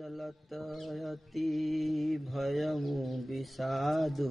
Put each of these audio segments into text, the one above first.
चलत अति भयमु विषादु।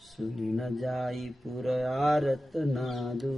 सुनि न जाई पुरयारत नादु।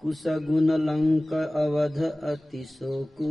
कुशगुण लंक अवध अति शोकु।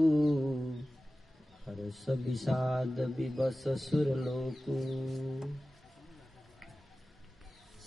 हर्ष विषाद विवश सुरलोकु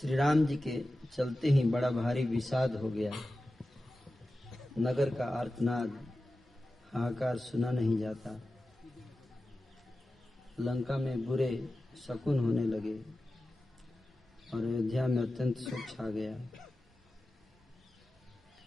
श्री राम जी के चलते ही बड़ा भारी विषाद हो गया। नगर का आर्तनाद हाहाकार सुना नहीं जाता। लंका में बुरे शकुन होने लगे और अयोध्या में अत्यंत सुख छा गया।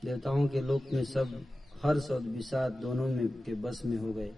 देवताओं के लोक में सब हर्ष और विषाद दोनों में के बस में हो गए।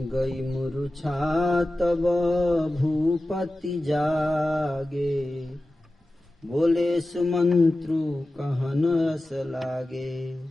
गई मुरुछा तब भूपति जागे। बोले, सुमंत्रु कहन अस लागे?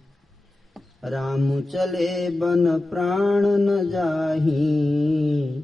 राम चले, बन प्राण न जाही।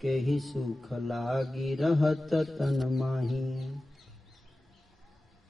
केहि सुख लागी रहत तन माही।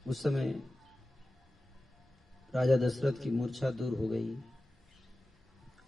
उस समय राजा दशरथ की मूर्छा दूर हो गई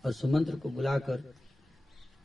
और सुमंत्र को बुलाकर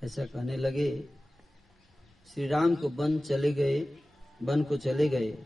ऐसा कहने लगे, श्री राम को वन चले गए वन को चले गए।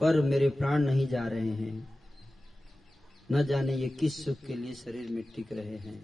पर मेरे प्राण नहीं जा रहे हैं। न जाने ये किस सुख के लिए शरीर में टिक रहे हैं।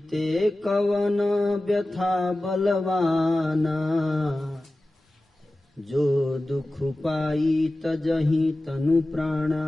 ते कवन व्यथा बलवाना, जो दुख पाई तजही तनु प्राणा।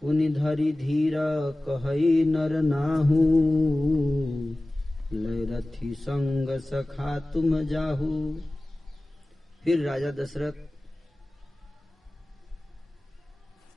पुनि धरि धीर कहई नर नाहू, लय रथी संग सखा तुम जाहू। फिर राजा दशरथ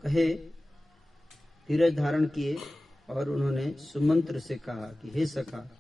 कहे, धीरज धारण किए और उन्होंने सुमंत्र से कहा कि, हे सखा,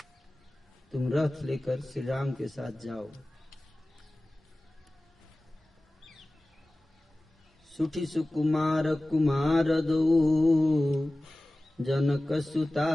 तुम रथ लेकर श्री राम के साथ जाओ। सुठी सुकुमार कुमार दो, जनक सुता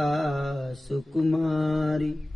सुकुमारी।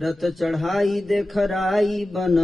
रथ चढ़ाई देखराई बन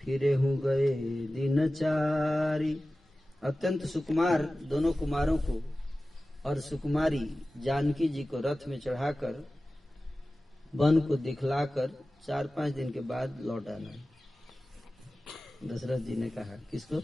फिरे हूँ गए दिन चारी अत्यंत सुकुमार दोनों कुमारों को और सुकुमारी जानकी जी को रथ में चढ़ाकर वन को दिखलाकर चार पाँच दिन के बाद लौट आना। दशरथ जी ने कहा किसको?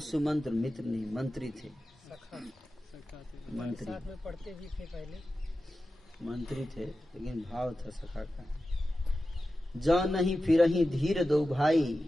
सुमंत्र मित्र नहीं मंत्री थे। मंत्री। पढ़ते भी थे पहले। मंत्री थे लेकिन भाव था सखा का। ज नहीं फिरही धीर दो भाई,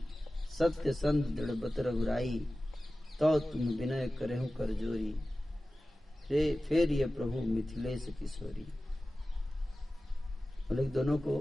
सत्य संत दृढ़ बत रघुराई। तो तुम विनय करहु कर जोरी। फेर ये प्रभु मिथिलेश किशोरी। बोले, दोनों को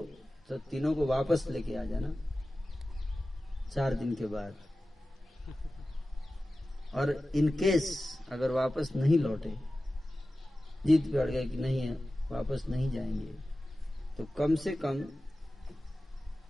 तो तीनों को वापस लेके आ जाना। चार दिन के बाद। और इन केस अगर वापस नहीं लौटे, जीत पे अड़ गए कि नहीं है वापस नहीं जाएँगे तो कम से कम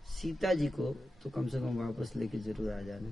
सीता जी को तो कम से कम वापस लेके ज़रूर आ जाना।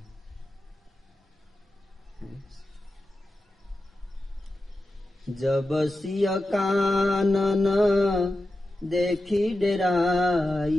जब सिया कानन देखी डराई,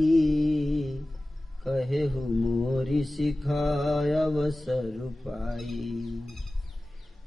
कहे हु मोरी सिखाय अवसर पाई।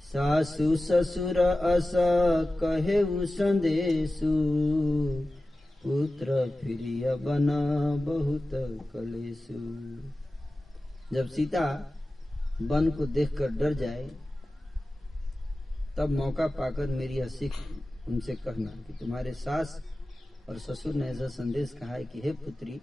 सासु ससुर अस कहे संदेशु पुत्र प्रिय बना बहुत कलेसु जब सीता वन को देखकर डर जाए, तब मौका पाकर मेरी हसी उनसे कहना कि तुम्हारे सास और ससुर ने ऐसा संदेश कहा है कि, हे पुत्री,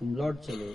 तुम लौट चलो,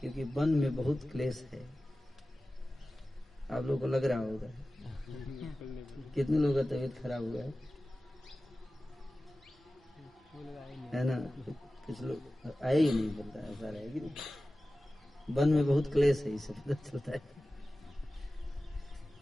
क्योंकि वन में बहुत क्लेश है। आप लोगों को लग रहा होगा। कितने लोगों का तबीयत खराब हुआ है? है ना? कुछ लोग आए ही नहीं पता ऐसा रहेगी कि वन में बहुत क्लेश है इसे पता चलता है।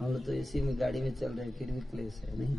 हम लोग तो इसी में गाड़ी में चल रहे फिर भी क्लेश है, नहीं?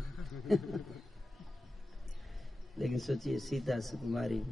लेकिन सोचिए, सीता सुकुमारी।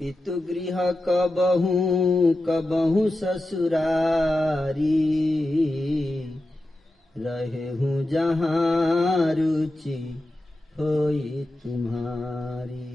पितु गृह कबहू कबहू ससुरारी। रहे हूँ जहाँ रुचि होई तुम्हारी।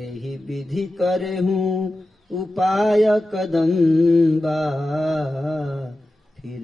यही विधि करे हूँ उपाय कदम्बा। फिर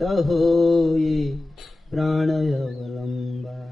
तो होई प्राण अवलंबा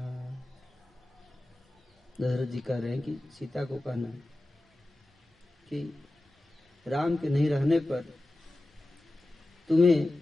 दशरथ जी कह रहे हैं कि सीता को कहना कि राम के नहीं रहने पर तुम्हें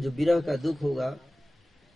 जो विरह का दुख होगा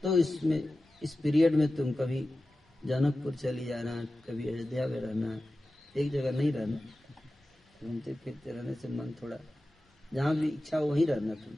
तो इसमें, इस पीरियड में तुम कभी जनकपुर चली जाना, कभी अयोध्या में रहना, एक जगह नहीं रहना। घूमते फिरते रहने से मन थोड़ा, जहाँ भी इच्छा हो वहीं रहना तुम।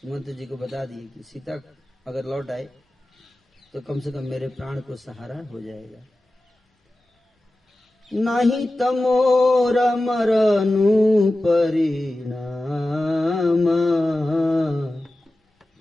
सुमंत जी को बता दिए कि सीता अगर लौट आए तो कम से कम मेरे प्राण को सहारा हो जाएगा। नहीं तमोर मरनु परिणाम।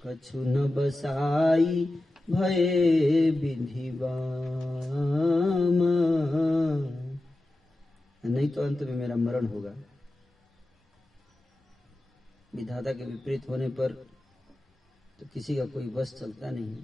कछु न बसाई भये विधिवाम। नहीं तो अंत में मेरा मरण होगा। विधाता के विपरीत होने पर तो किसी का कोई बस चलता नहीं।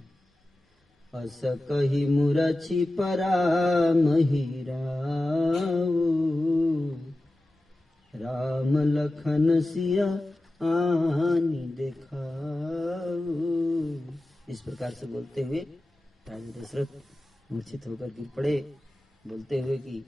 अस कही मुरछी परा राम लखन सिया आनी देखा इस प्रकार से बोलते हुए राजा दशरथ मूर्छित होकर गिर पड़े। बोलते हुए कि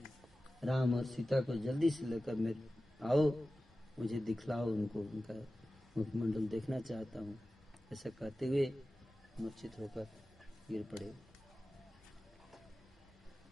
राम और सीता को जल्दी से लेकर मैं आओ, मुझे दिखलाओ, उनको उनका मुखमंडल देखना चाहता हूँ। ऐसा कहते हुए मूर्छित होकर गिर पड़े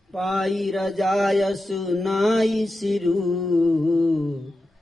पाई रजाय सुनाई सिरु,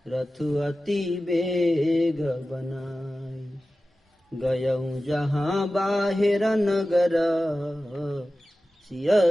रथु अति बेग बनाई। गयऊ जहाँ बाहिर नगर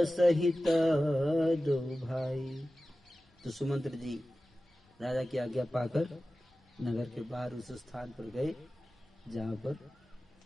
सहित दो भाई। तो सुमंत्र जी, राजा की आज्ञा पाकर नगर के बाहर उस स्थान पर गए, जहाँ पर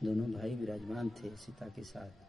दोनों भाई विराजमान थे सीता के साथ।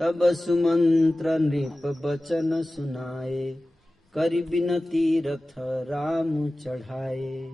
तब सुमंत्र नृप बचन सुनाए, करी बिनती रथ राम चढ़ाए।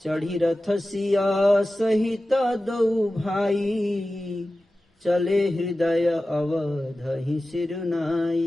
चढ़ी रथ सिया सहित दो भाई, चले हृदय अवध ही सिरुनाई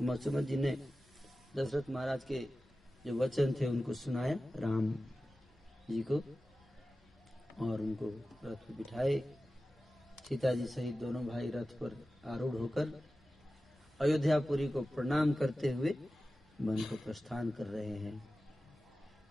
मसुमत जी ने दशरथ महाराज के जो वचन थे, उनको सुनाया राम जी को, और उनको रथ बिठाए। सीता जी सहित दोनों भाई रथ पर आरूढ़ होकर अयोध्यापुरी को प्रणाम करते हुए मन को प्रस्थान कर रहे हैं।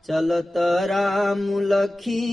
चलत राम लखी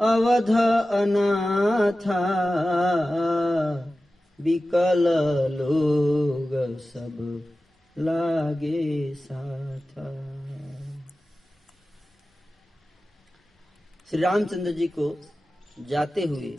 अवध अनाथा, विकल लोग सब लागे साथा। श्री रामचंद्र जी को जाते हुए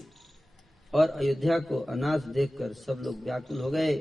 और अयोध्या को अनाथ देखकर सब लोग व्याकुल हो गए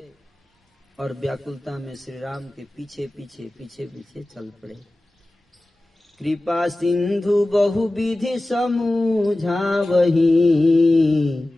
और व्याकुलता में श्री राम के पीछे पीछे पीछे पीछे चल पड़े। कृपा सिंधु बहु विधि समूझा वही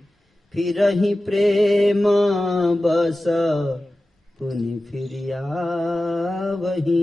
फिर ही प्रेम बस, पुनि फिर वही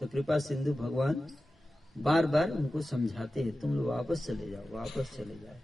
तो कृपा सिंधु भगवान बार बार उनको समझाते हैं, तुम लोग वापस चले जाओ, वापस चले जाओ।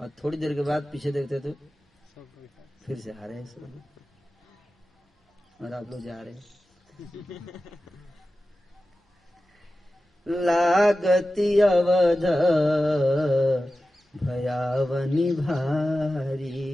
और थोड़ी देर के बाद पीछे देखते तो फिर से आ रहे हैं सब और आप लोग जा रहे हैं। लागती अवध भयावनी भारी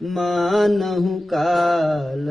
मानहु काल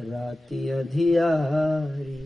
राति अधियारी।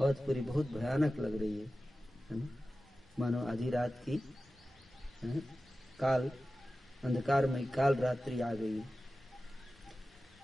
अवधपुरी बहुत भयानक लग रही है मानो आधी रात की? काल अंधकार में काल रात्रि आ गई।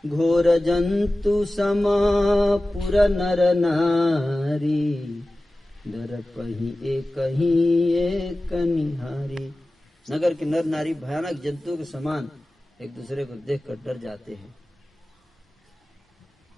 घोर जंतु समा पुर नर नारी डर कहीं एक ही एक निहारी। नगर के नर नारी भयानक जंतुओं के समान एक दूसरे को देखकर डर जाते हैं।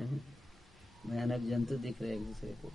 है? भयानक जंतु दिख रहे हैं एक दूसरे को।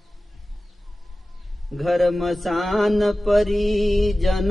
घर मसान परी जन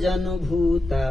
जन भूता।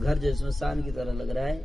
घर जो शमशान की तरह लग रहा है।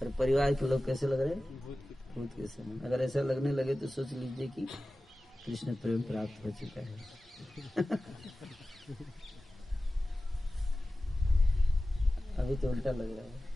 पर परिवार के लोग कैसे लग रहे हैं? भूत के समय अगर ऐसा लगने लगे तो सोच लीजिए कि कृष्ण प्रेम प्राप्त हो चुका है। अभी तो उल्टा लग रहा है।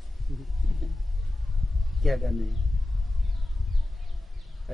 क्या करने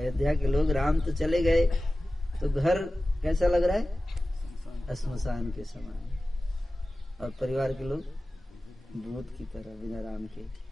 अयोध्या के लोग राम तो चले गए तो घर कैसा लग रहा है? शमशान के समान। और परिवार के लोग? भूत की तरह, बिना राम के।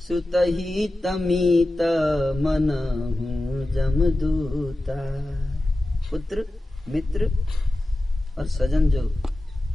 सुतही तमीत मन हूँ जमदूता पुत्र, मित्र और सजन जो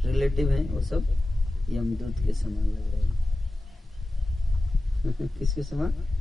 रिलेटिव हैं, वो सब यमदूत के समान लग रहे हैं। किसके समान?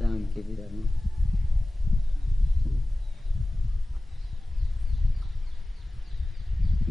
राम के विरह में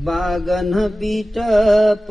बागन बीटप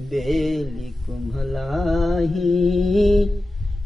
बेली कुम्हलाही,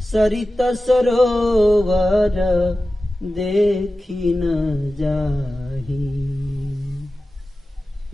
सरित सरोवर देखी न जाही।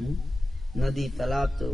हम्म? नदी तालाब तो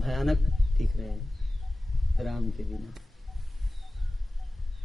भयानक दिख रहे हैं, राम के बिना।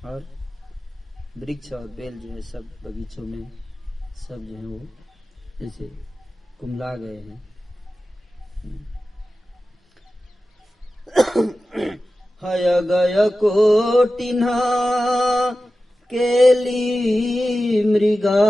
और वृक्ष और बेल जो है सब बगीचों में सब जो है वो जैसे कुमला गए हैं। हय गय कोटिन्हा केली मृगा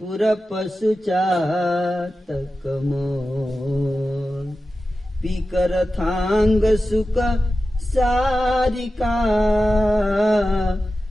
पुर पशु चातक मोल। पीकर थांग सुक सारिका,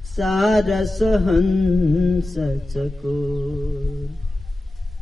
सारस हंस चकोर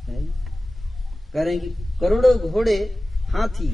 है? करें कि करोड़ों घोड़े हाथी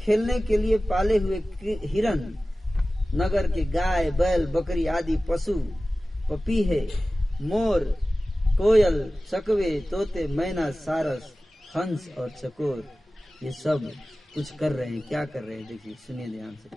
खेलने के लिए पाले हुए हिरन, नगर के गाय, बैल, बकरी आदि पशु पपीहे मोर, कोयल चकवे तोते, मैना, सारस, हंस और चकोर, ये सब कुछ कर रहे हैं, क्या कर रहे हैं? देखिए, सुनिए ध्यान से।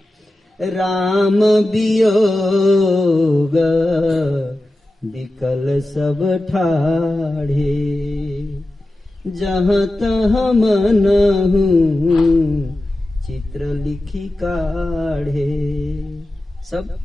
राम वियोग विकल सब ठाढ़े, जहाँ तहाँ मन चित्र लिखी काढ़े। सब,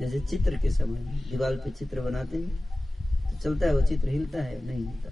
जैसे चित्र के समय दीवार पे चित्र बनाते हैं तो चलता है, वो चित्र हिलता है, नहीं हिलता।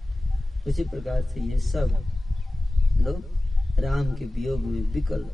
उसी प्रकार से ये सब लोग राम के वियोग में विकल,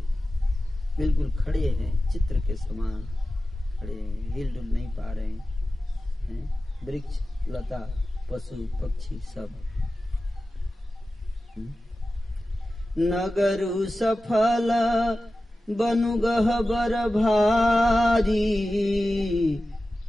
बिल्कुल खड़े हैं, चित्र के समान खड़े हिल डुल नहीं पा रहे हैं वृक्ष, लता, पशु, पक्षी, सब। नगरु सफल, बनु गहबर भारी,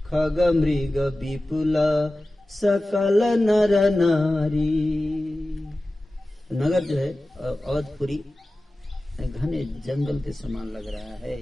खग मृग विपुल सकल नर नारी। नगर जो है अवधपुरी घने जंगल के समान लग रहा है।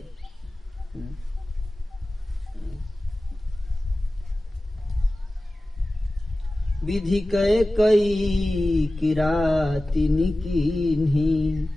विधि कय कई किराती निकीन्ही,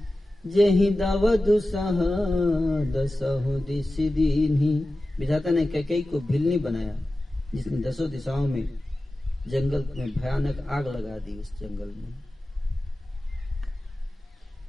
जेहि दव दुसह दसहु दिश दीन्ही विधाता ने कैकई को भिलनी बनाया, जिसने दसों दिशाओं में जंगल में भयानक आग लगा दी उस जंगल में।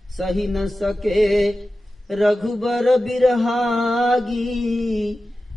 सही न सके। रघुबर बिरहागी,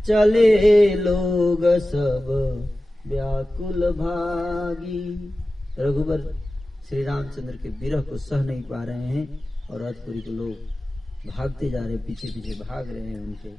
चले लोग सब व्याकुल भागी। रघुबर श्री रामचंद्र के विरह को सह नहीं पा रहे हैं और अजपुरी के लोग भागते जा रहे पीछे पीछे भाग रहे हैं उनके।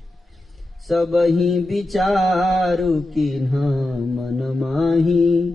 सब ही विचारु किन्ह मन माही।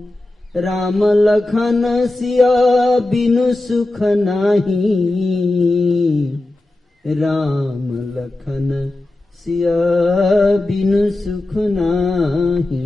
राम लखन सिया बिनु सुख नाही। राम लखन सिया बिनु सुख नाही।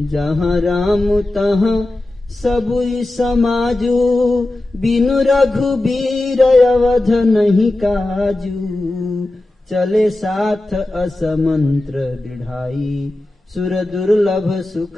जहाँ राम तहाँ सबुई समाजू बिनु रघुबीर अवध नहीं काजू। चले साथ असमंत्र दृढ़ाई सुर दुर्लभ सुख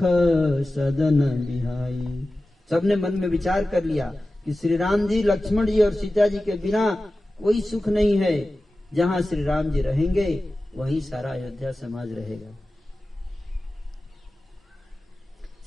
सदन बिहाई सबने मन में विचार कर लिया कि श्री राम जी, लक्ष्मण जी और सीता जी के बिना कोई सुख नहीं है। जहाँ श्री राम जी रहेंगे, वहीं सारा अयोध्या समाज रहेगा।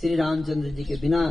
श्री रामचंद्र जी के बिना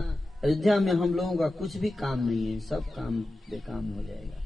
अयोध्या में हम लोगों का कुछ भी काम नहीं है। सब काम बेकाम हो जाएगा।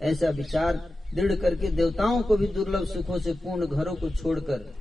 ऐसा विचार दृढ़ करके देवताओं को भी दुर्लभ सुखों से पूर्ण घरों को छोड़कर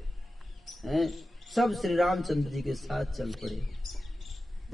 सब श्री रामचंद्र जी के साथ चल पड़े।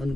उन,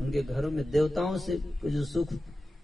उनके घरों में देवताओं से जो सुख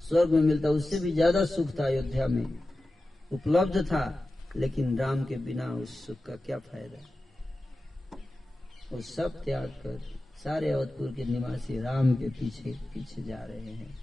स्वर्ग में मिलता, उससे भी ज़्यादा सुख था अयोध्या में। उपलब्ध था, लेकिन राम के बिना उस सुख का क्या फ़ायदा? वो सब त्याग कर सारे अवधपुर के निवासी राम के पीछे पीछे जा रहे हैं।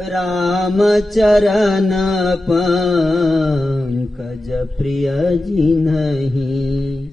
राम चरण पंकज प्रिय जी नहीं।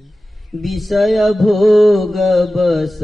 विषय भोग बस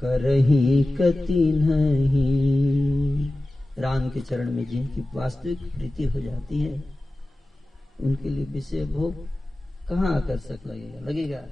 करही कति नहीं। राम के चरण में जिनकी वास्तविक प्रीति हो जाती है, उनके लिए विषय भोग कहाँ आकर्षक लगेगा? लगेगा?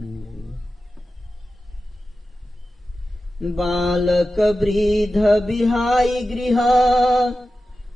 नहीं लगेगा। बालक वृद्ध बिहाई गृह,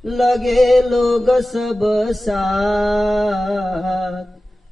लगे लोग सब साथ।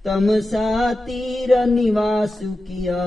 तमसा तीर निवास किया,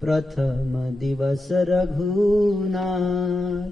प्रथम दिवस रघुनाथ।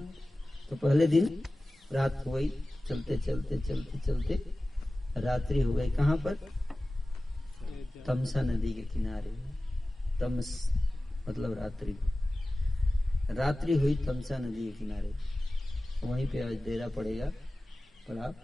तो पहले दिन रात हो गई, चलते चलते चलते चलते। रात्रि हो गई कहाँ पर? तमसा नदी के किनारे। तमस मतलब रात्रि। रात्रि हुई तमसा नदी के किनारे। वहीं पे आज डेरा पड़ेगा। पर आप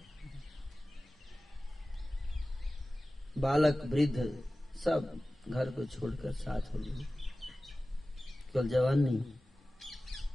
बालक, वृद्ध, सब घर को छोड़कर साथ हो गए। केवल जवान नहीं,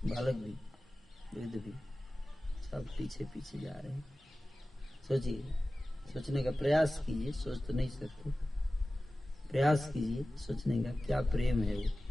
बालक भी, वृद्ध भी, सब पीछे पीछे जा रहे हैं। सोचिए, सोचने का प्रयास कीजिए, सोच तो नहीं सकते। प्रयास कीजिए, सोचने का क्या प्रेम है वो।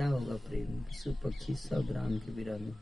क्या होगा प्रेम पशु पक्षी सब राम के विरह में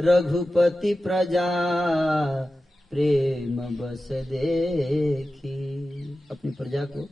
रघुपति प्रजा, प्रेम बस देखी। अपनी प्रजा को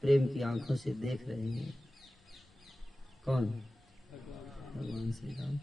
प्रेम की आँखों से देख रहे हैं। कौन? भगवान श्री राम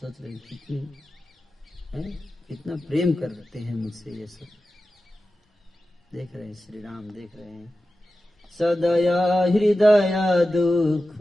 सोच रहे कितनी, है? कितना प्रेम करते हैं मुझसे ये सब। देख रहे हैं श्री राम देख रहे हैं। सदया हृदय दुख,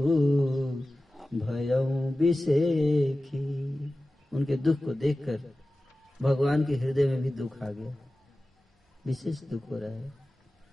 भय विषेखी उनके दुख को देखकर भगवान के हृदय में भी दुख आ गया। विशेष दुख हो रहा है।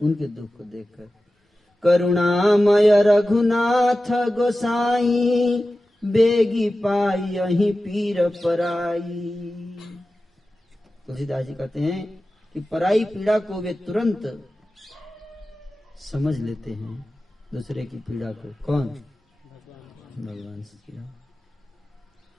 उनके दुख को देखकर करुणामय रघुनाथ गोसाई, बेगी पाई यही पीर पराई। तुलसीदास जी कहते हैं कि पराई पीड़ा को वे तुरंत समझ लेते हैं दूसरे की पीड़ा को। कौन? भगवान श्री राम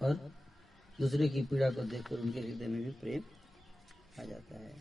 और दूसरे की पीड़ा को देखकर उनके हृदय में भी प्रेम आ जाता है।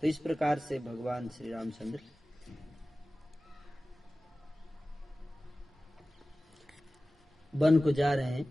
तो इस प्रकार से भगवान श्री रामचंद्र वन को जा रहे हैं।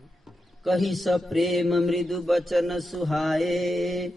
कही स प्रेम मृदु बचन सुहाए।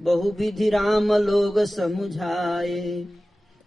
बहु विधि राम लोग समुझाए,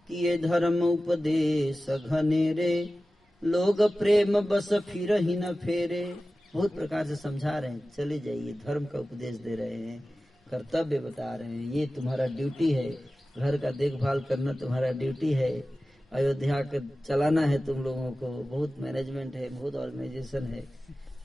किए धर्म उपदेश घनेरे। लोग प्रेम बस फिर ही न फेरे। बहुत प्रकार से समझा रहे हैं, चले जाइए, धर्म का उपदेश दे रहे हैं, कर्तव्य बता रहे हैं, ये तुम्हारा ड्यूटी है। घर का देखभाल करना तुम्हारा ड्यूटी है। अयोध्या का चलाना है तुम लोगों को, बहुत मैनेजमेंट है, बहुत ऑर्गेनाइजेशन है।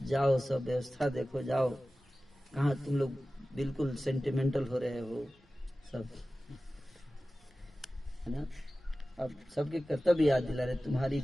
जाओ, सब व्यवस्था देखो, जाओ। कहा तुम लोग बिल्कुल सेंटिमेंटल हो रहे हो, सब। है ना? अब सबके कर्तव्य याद दिला रहे तुम्हारी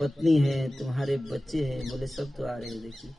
पत्नी है, तुम्हारे बच्चे हैं, बोले सब तो आ रहे हैं, देखिए।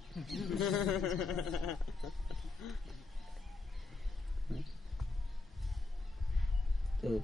तो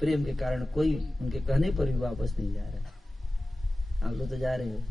प्रेम के कारण कोई उनके कहने पर भी वापस नहीं जा रहा। आप लोग तो जा रहे हो।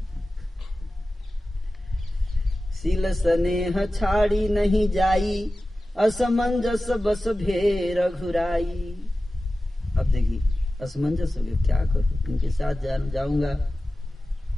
सील स्नेह छाड़ी नहीं जाई, असमंजस बस भेर घुराई। अब देखिए, असमंजस हो गया, क्या करूँ? इनके साथ जाऊँगा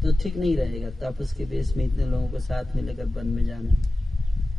तो ठीक नहीं रहेगा। तापस के बेस में इतने लोगों को साथ में लेकर वन में जाना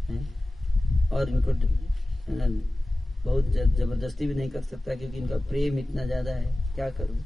है। और इनको बहुत ज़बरदस्ती भी नहीं कर सकता क्योंकि इनका प्रेम इतना ज़्यादा है। क्या करूँ?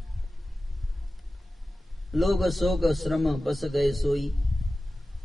लोग शोक श्रम बस गए सोई।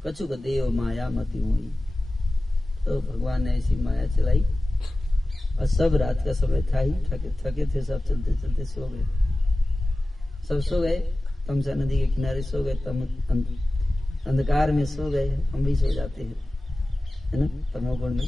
कछुक देव माया मति हुई तो भगवान ने ऐसी माया चलाई और सब रात का समय था ही थके थके थे सब चलते चलते सो गए सब सो गए तमसा नदी के किनारे सो गए तम अंधकार में सो गए हम भी सो जाते हैं है ना तमोगुण में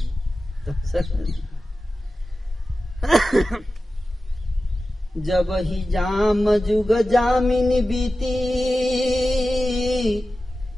जब ही जाम जुग जामिनी बीती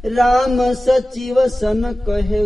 राम सचिव सन कहे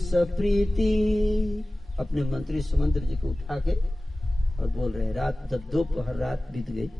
सप्रीति। अपने मंत्री सुमंत्र जी को उठा के और बोल रहे, रात जब दोपहर रात बीत गई।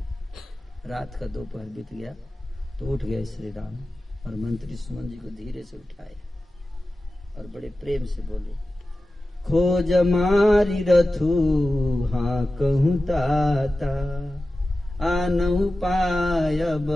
रात का दोपहर बीत गया तो उठ गए श्री राम और मंत्री सुमन जी को धीरे से उठाए और बड़े प्रेम से बोले, खोज मारी रथु हाँ कहूँ ताता। आनहु पायब,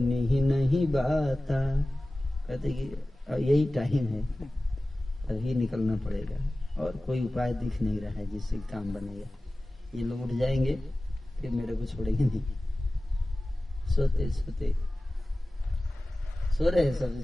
नहीं नहीं बाता। कहते कि यही टाइम है अभी निकलना पड़ेगा और कोई उपाय दिख नहीं रहा है जिससे काम बनेगा। ये लोग उठ जाएँगे, फिर मेरे को छोड़ेंगे नहीं। सोते सोते। सो रहे सब।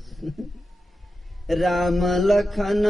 राम लखन,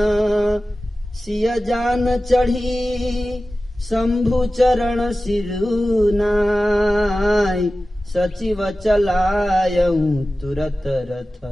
सिय जान चढ़ी, शंभु चरण सिरुनाय सचिव चलायऊ तुरत रथ।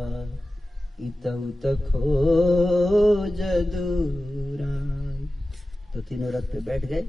इतउत खोज दूराय तो तीनों रथ पे बैठ गए।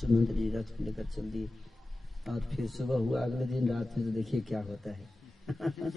सुमंत्र जी रथ लेकर चल दिए। और फिर सुबह हुआ। अगले दिन रात में तो देखिए क्या होता है।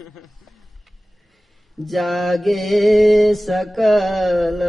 जागे सकल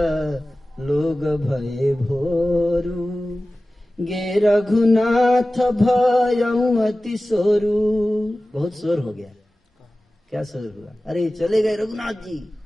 लोग भय भोरू। गे रघुनाथ भयऊ अति सोरू। बहुत शोर हो गया। क्या शोर हुआ अरे, चले गए रघुनाथ जी।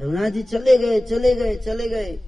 रघुनाथ जी चले गए चले गए चले गए।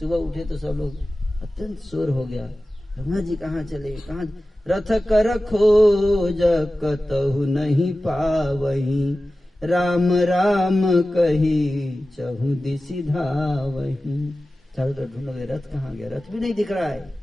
सुबह उठे तो सब लोग अत्यंत शोर हो गया। रघुनाथ जी कहाँ चले? कहाँ? रथ कर खोज कतहु नहीं पावही। राम राम कही, चहु दिशी धावही। चारों तरफ़ ढूंढ गए, रथ कहाँ गया? रथ भी नहीं दिख रहा है।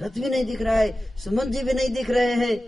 रथ भी नहीं दिख रहा है। सुमन जी भी नहीं दिख रहे हैं।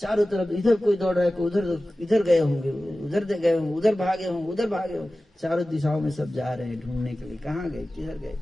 चारों तरफ़ इधर कोई दौड़ रहा है, कोई उधर, इधर गए होंगे उधर गए होंगे उधर भागे होंगे उधर भागे होंगे चारों दिशाओं में सब जा रहे हैं ढूँढने के लिए। कहाँ गए? किधर गए?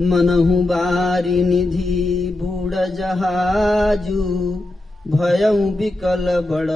मनहु बारी निधि, बूढ़ जहाजू भयऊ विकल बड़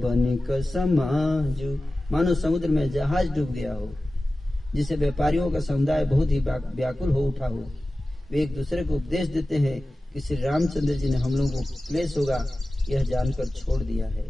बनिक समाजू। मानो समुद्र में जहाज़ डूब गया हो, जिसे व्यापारियों का समुदाय बहुत ही व्याकुल हो उठा हो। वे एक दूसरे को उपदेश देते हैं कि श्री रामचंद्र जी ने हम लोगों को क्लेश होगा, यह जानकर छोड़ दिया है।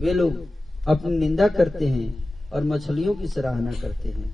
वे लोग अपनी निंदा करते हैं और मछलियों की सराहना करते हैं।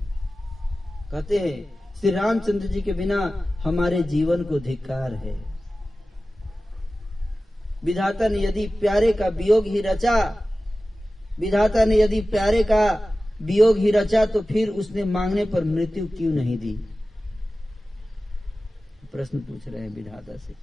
कहते हैं, श्री रामचंद्र जी के बिना हमारे जीवन को धिकार है। विधाता ने यदि प्यारे का वियोग ही रचा, विधाता ने यदि प्यारे का वियोग ही रचा तो फिर उसने मांगने पर मृत्यु क्यों नहीं दी? प्रश्न पूछ रहे हैं विधाता से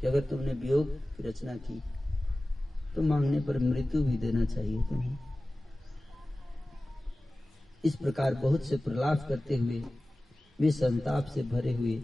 कि अगर तुमने वियोग की रचना की तो मांगने पर मृत्यु भी देना चाहिए तुम्हें। इस प्रकार बहुत से प्रलाप करते हुए, वे संताप से भरे हुए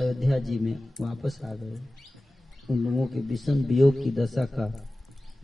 अयोध्या जी में वापस आ गए। उन लोगों के विषम वियोग की दशा का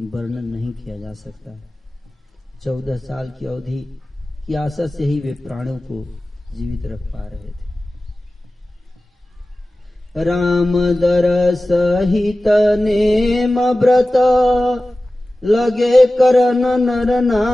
वर्णन नहीं किया जा सकता। चौदह साल की अवधि की आशा से ही वे प्राणों को जीवित रख पा रहे थे। राम सहित नेम व्रत लगे करन नरना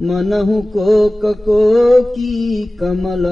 मनहु को कको की कमल,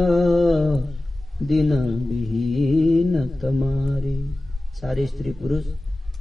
दिन विहीन तमारी। सारे स्त्री पुरुष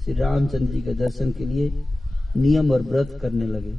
श्री रामचंद्र जी के दर्शन के लिए नियम और व्रत करने लगे।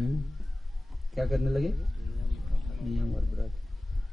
हुँ? क्या करने लगे? नियम और व्रत।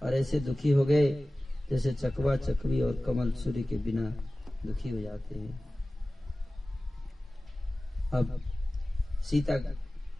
और ऐसे दुखी हो गए जैसे चकवा चकवी और कमल सूर्य के बिना दुखी हो जाते हैं। अब सीता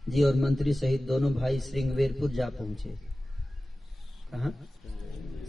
जी और मंत्री सहित दोनों भाई श्रृंगवेरपुर जा पहुँचे। कहा?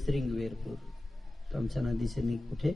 श्रृंगवेरपुर। तमसा नदी से निक उठे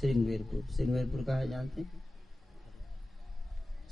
श्रृंगवेरपुर। श्रृंगवेरपुर कहा है जानते हैं?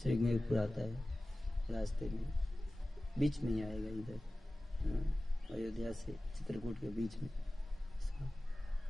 श्रृंगवेरपुर आता है रास्ते में। बीच में ही आएगा इधर। अयोध्या से चित्रकूट के बीच में।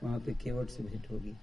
वहाँ पे केवट से भेंट होगी।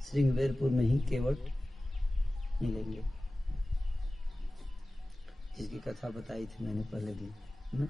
श्रृंगवेरपुर में ही केवट मिलेंगे। जिसकी कथा बताई थी मैंने पहले दिन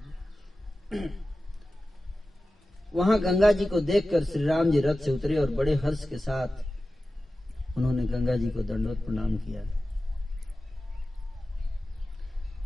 वहाँ गंगा जी को देखकर श्री राम जी रथ से उतरे और बड़े हर्ष के साथ उन्होंने गंगा जी को दंडवत प्रणाम किया।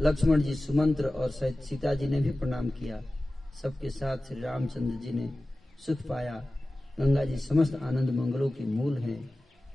लक्ष्मण जी सुमंत्र और सीता जी ने भी प्रणाम किया। सबके साथ श्री रामचंद्र जी ने सुख पाया। गंगा जी समस्त आनंद मंगलों के मूल हैं।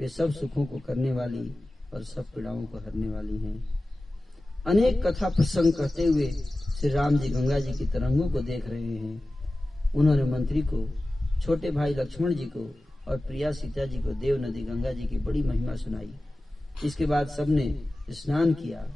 वे सब सुखों को करने वाली और सब पीड़ाओं को हरने वाली हैं। अनेक कथा प्रसंग कहते हुए श्री राम जी गंगा जी की तरंगों को देख रहे हैं। उन्होंने मंत्री को, छोटे भाई लक्ष्मण जी को और प्रिया सीता जी को देव नदी गंगा जी की बड़ी महिमा सुनाई। इसके बाद सबने स्नान किया,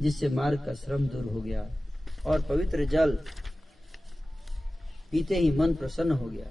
जिससे मार्ग का श्रम दूर हो गया और पवित्र जल पीते ही मन प्रसन्न हो गया।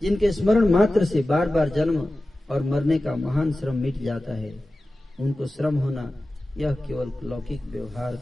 जिनके स्मरण मात्र से बार बार जन्म और मरने का महान श्रम मिट जाता है, उनको श्रम होना यह केवल लौकिक व्यवहार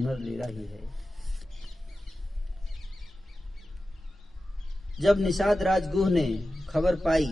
नर लीला ही। है जब निषाद राजगुह ने खबर पाई,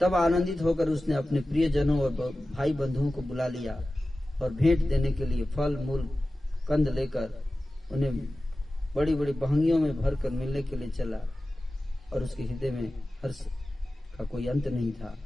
तब आनंदित होकर उसने अपने प्रियजनों और भाई बंधुओं को बुला लिया और भेंट देने के लिए फल, मूल, कंद लेकर उन्हें बड़ी बड़ी बहंगियों में भर कर मिलने के लिए चला और उसके हृदय में हर्ष का कोई अंत नहीं था।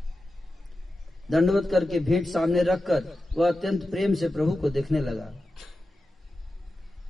दंडवत करके भेंट सामने रखकर वह अत्यंत प्रेम से प्रभु को देखने लगा।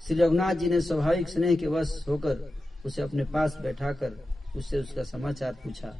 श्री रघुनाथ जी ने स्वाभाविक स्नेह के वश होकर उसे अपने पास बैठाकर उससे उसका समाचार पूछा।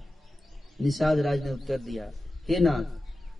निषाद राज ने उत्तर दिया, हे नाथ,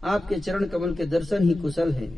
आपके चरण कमल के दर्शन ही कुशल हैं।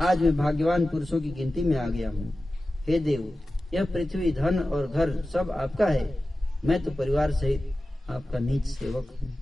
आज मैं भाग्यवान पुरुषों की गिनती में आ गया हूँ। हे देव यह पृथ्वी, धन और घर सब आपका है। मैं तो परिवार सहित आपका नीच सेवक हूँ।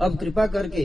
अब कृपा करके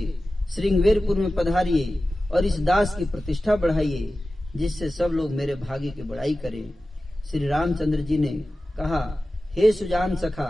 श्रृंगवेरपुर में पधारिए और इस दास की प्रतिष्ठा बढ़ाइए, जिससे सब लोग मेरे भाग्य की बड़ाई करें। श्री रामचंद्र जी ने कहा, हे सुजान सखा,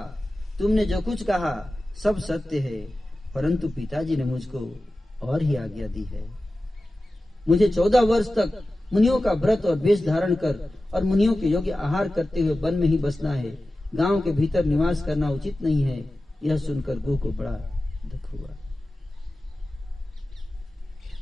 तुमने जो कुछ कहा, सब सत्य है, परंतु पिताजी ने मुझको और ही आज्ञा दी है। मुझे चौदह वर्ष तक मुनियों का व्रत और वेश धारण कर और मुनियों के योग्य आहार करते हुए वन में ही बसना है। गाँव के भीतर निवास करना उचित नहीं है। यह सुनकर गुह को बड़ा दुख हुआ।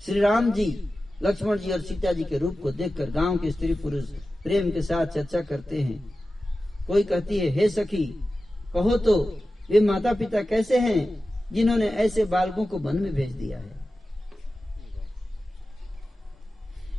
श्री राम जी, लक्ष्मण जी और सीता जी के रूप को देखकर गाँव के स्त्री पुरुष प्रेम के साथ चर्चा करते हैं। कोई कहती है, हे सखी, कहो तो वे माता पिता कैसे हैं जिन्होंने ऐसे बालकों को वन में भेज दिया है?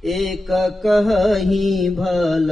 एक कही भल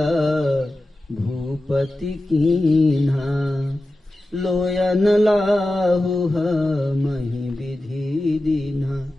भूपति की लोयन लाहु मही विधि दीना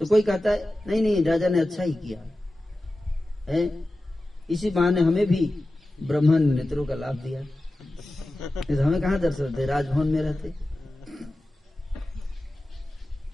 तो कोई कहता है, नहीं नहीं, राजा ने अच्छा ही किया। है? इसी बहाने हमें भी ब्राह्मण नेत्रों का लाभ दिया। तो हमें कहा दर्शन थे राजभवन में रहते।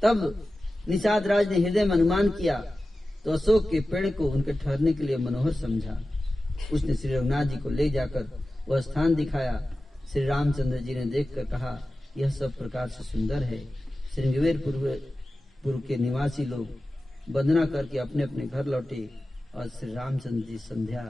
तब निषाद राज ने हृदय में अनुमान किया तो अशोक के पेड़ को उनके ठहरने के लिए मनोहर समझा। उसने श्री रघुनाथ जी को ले जाकर वह स्थान दिखाया। श्री रामचंद्र जी ने देखकर कहा, यह सब प्रकार से सुंदर है। श्रृंगवेर पूर्व के निवासी लोग वंदना करके अपने अपने घर लौटे और श्री रामचंद्र जी संध्या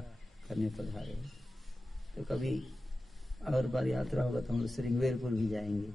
करने पधारे। तो कभी और बार यात्रा होगा तो हम लोग श्रृंगवेरपुर भी जाएँगे।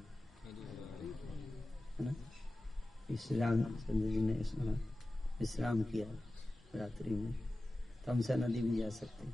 है ना? श्री रामचंद्र जी ने विश्राम किया रात्रि में। तमसा नदी भी जा सकते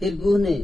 फिर गुह ने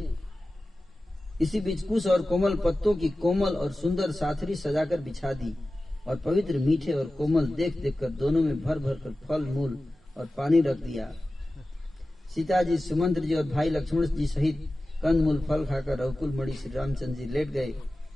इसी बीच कुश और कोमल पत्तों की कोमल और सुंदर साथरी सजाकर बिछा दी और पवित्र मीठे और कोमल देख देख कर दोनों में भर भर कर फल, मूल और पानी रख दिया। सीता जी सुमंत्र जी और भाई लक्ष्मण जी सहित कंद मूल फल खाकर रघुकुल मणि श्री रामचंद्र जी लेट गए।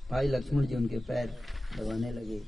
भाई लक्ष्मण जी उनके पैर दबाने लगे।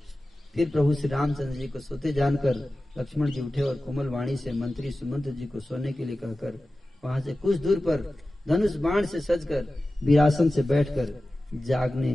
फिर प्रभु श्री रामचंद्र जी को सोते जानकर लक्ष्मण जी उठे और कोमल वाणी से मंत्री सुमंत्र जी को सोने के लिए कहकर वहाँ से कुछ दूर पर धनुष बाण से सजकर विरासन से बैठकर जागने,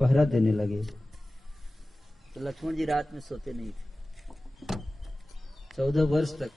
पहरा देने लगे। तो लक्ष्मण जी रात में सोते नहीं थे। चौदह वर्ष तक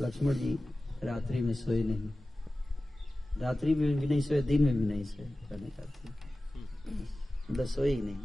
लक्ष्मण जी रात्रि में सोए नहीं। रात्रि में भी नहीं, सोए दिन में भी नहीं सोए, करने का मतलब सोए ही नहीं।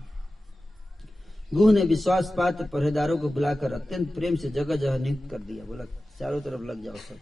गुह ने विश्वास पात्र पहरेदारों को बुलाकर अत्यंत प्रेम से जगह जगह नियुक्त कर दिया। बोला, चारों तरफ़ लग जाओ सब।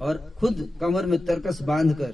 और खुद कमर में तरकस बांधकर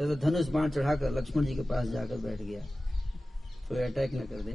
तथा धनुष बाण चढ़ाकर लक्ष्मण जी के पास जाकर बैठ गया। तो अटैक न कर दे।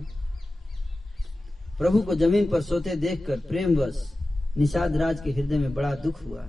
प्रभु को ज़मीन पर सोते देखकर प्रेमवश निषाद राज के हृदय में बड़ा दुख हुआ।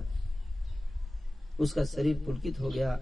उसका शरीर पुलकित हो गया।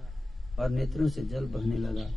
और नेत्रों से जल बहने लगा।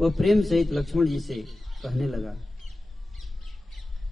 वह प्रेम सहित लक्ष्मण जी से कहने लगा,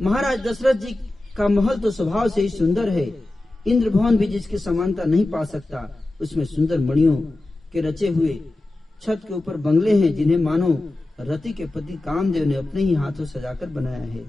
महाराज, दशरथ जी का महल तो स्वभाव से ही सुंदर है। इंद्र भवन भी जिसकी समानता नहीं पा सकता, उसमें सुंदर मणियों के रचे हुए छत के ऊपर बंगले हैं, जिन्हें मानो रति के पति कामदेव ने अपने ही हाथों सजाकर बनाया है।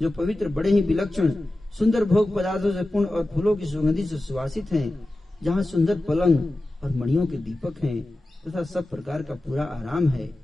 जो पवित्र बड़े ही विलक्षण सुंदर भोग पदार्थों से पूर्ण और फूलों की सुगंधि से सुवासित हैं, जहाँ सुंदर पलंग और मणियों के दीपक हैं। तथा सब प्रकार का पूरा आराम है।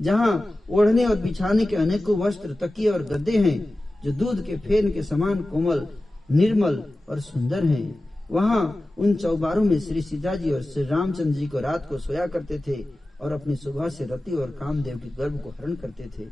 जहाँ ओढ़ने और बिछाने के अनेकों वस्त्र, तकिए और गद्दे हैं, जो दूध के फेन के समान कोमल, निर्मल और सुंदर हैं। वहाँ उन चौबारों में श्री सीता जी और श्री रामचंद्र जी को रात को सोया करते थे और अपनी सुबह से रति और कामदेव के गर्भ को हरण करते थे।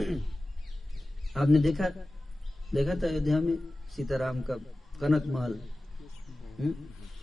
आपने देखा? देखा था अयोध्या में? सीताराम का कनक महल हुँ?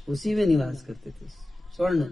उसी में निवास करते थे। स्वर्ण।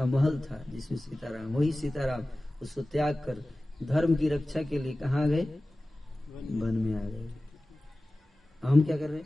का महल था, जिसमें सीताराम, वही सीताराम, उसको त्याग कर धर्म की रक्षा के लिए कहा गए? वन में आ गए। हम क्या कर रहे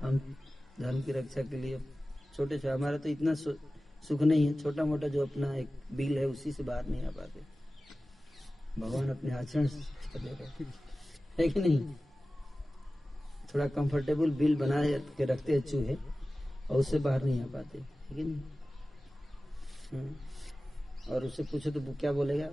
हम धर्म की रक्षा के लिए, छोटे छोटे हमारा तो इतना सुख नहीं है छोटा मोटा जो अपना एक बिल है, उसी से बाहर नहीं आ पाते। भगवान अपने आचरण है कि नहीं? थोड़ा कंफर्टेबल बिल बना के रखते हैं। चूहे और उससे बाहर नहीं आ पाते। है नहीं हम्म। और उससे पूछो तो क्या बोलेगा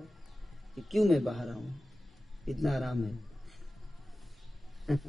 कि क्यों मैं बाहर आऊँ? इतना आराम है।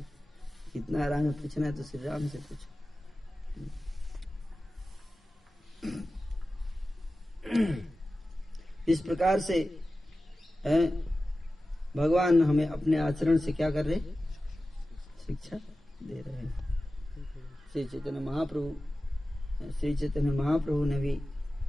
इतना आराम है पूछना है तो श्री राम से पूछो। इस प्रकार से है, भगवान हमें अपने आचरण से क्या कर रहे शिक्षा दे रहे हैं। श्री चैतन्य महाप्रभु श्री चैतन्य महाप्रभु ने भी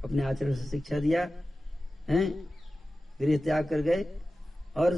अपने आचरण से शिक्षा दिया, है? गृह त्याग कर गए और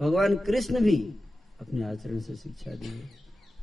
भगवान कृष्ण भी अपने आचरण से शिक्षा दी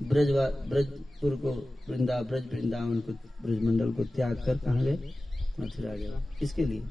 ब्रज ब्रजपुर को वृंदा, ब्रज वृंदावन को, ब्रजमंडल को त्याग कर कहा गए? मथुरा गया किसके लिए?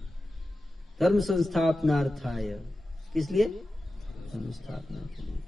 धर्म संस्थापनार्थाय। किस लिए? धर्म स्थापना के लिए।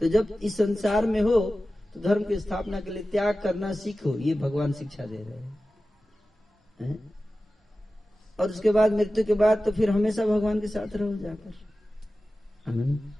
तो जब इस संसार में हो तो धर्म की स्थापना के लिए त्याग करना सीखो, ये भगवान शिक्षा दे रहे हैं? और उसके बाद मृत्यु के बाद तो फिर हमेशा भगवान के साथ रहो जाकर। आनंद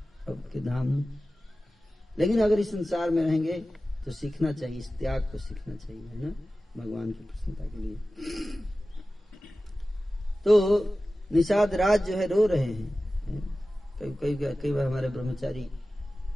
के धाम। लेकिन अगर इस संसार में रहेंगे तो सीखना चाहिए, इस त्याग को सीखना चाहिए, है ना? भगवान की प्रसन्नता के लिए। तो निषाद राज जो है, रो रहे हैं? कई कई कई बार हमारे ब्रह्मचारी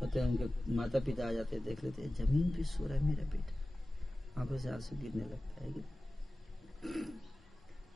होते हैं, उनके माता पिता आ जाते देख लेते हैं, ज़मीन पे सो रहा है मेरा बेटा। आँखों से आँसू गिरने लगता है कि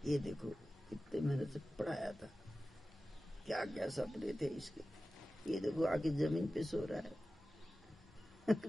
ये देखो, कितने मेहनत से पढ़ाया था। क्या क्या सपने थे इसके। ये देखो आके ज़मीन पे सो रहा है।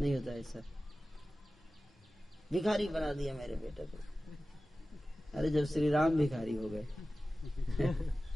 नहीं होता ऐसा। भिखारी बना दिया मेरे बेटे को। अरे जब श्री राम भिखारी हो गए।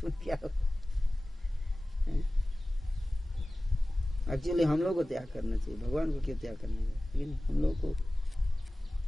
तो क्या हो एक्चुअली हम लोग को त्याग करना चाहिए। भगवान को क्यों त्याग करना चाहिए? लेकिन हम लोग को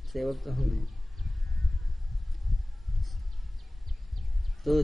सेवक तो हम हैं। तो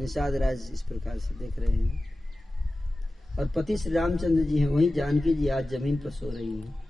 निषाद राज इस प्रकार से देख रहे हैं। और पति श्री रामचंद्र जी हैं, वहीं जानकी जी आज ज़मीन पर सो रही हैं।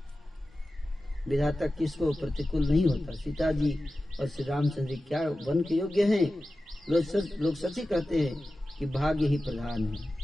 विधाता किसको प्रतिकूल नहीं होता? सीता जी और श्री रामचंद्र जी क्या वन के योग्य हैं? लोग सच लोग सच ही कहते हैं कि भाग्य ही प्रधान है।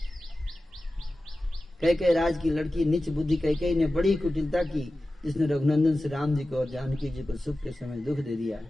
कई राज की लड़की निच बुद्धि कई ने बड़ी कुटिलता की, जिसने रघुनंदन श्री राम जी को और जानकी जी को सुख के समय दुख दे दिया।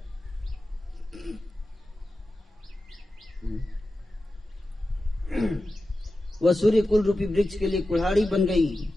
वह सूर्य कुल रूपी वृक्ष के लिए कुल्हाड़ी बन गई।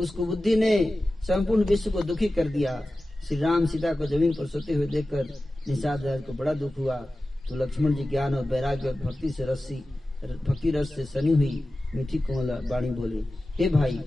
उसको बुद्धि ने संपूर्ण विश्व को दुखी कर दिया। श्री राम सीता को ज़मीन पर सोते हुए देखकर निषाद राज को बड़ा दुख हुआ। तो लक्ष्मण जी ज्ञान और वैराग्य और भक्ति से रस्सी, भक्ति रस से सनी हुई मीठी कोमला बाणी बोली, हे भाई,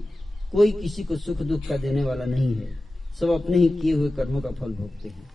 कोई किसी को सुख दुख का देने वाला नहीं है। सब अपने ही किए हुए कर्मों का फल भोगते हैं।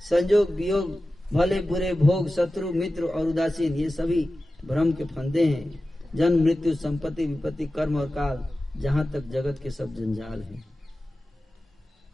संजोग, वियोग, भले बुरे भोग, शत्रु, मित्र और उदासीन, ये सभी भ्रम के फंदे हैं। जन्म, मृत्यु, संपत्ति, विपत्ति, कर्म और काल जहाँ तक जगत के सब जंजाल हैं।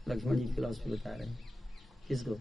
लक्ष्मण जी फिलोसफी बता रहे हैं। किसको?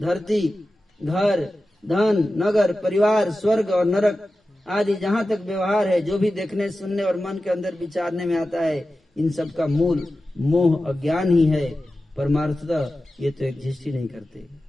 धरती, घर, धन, नगर, परिवार, स्वर्ग और नरक आदि जहाँ तक व्यवहार है, जो भी देखने, सुनने और मन के अंदर विचारने में आता है, इन सब का मूल मोह अज्ञान ही है। परमार्थतः ये तो एग्जिस्ट ही नहीं करते।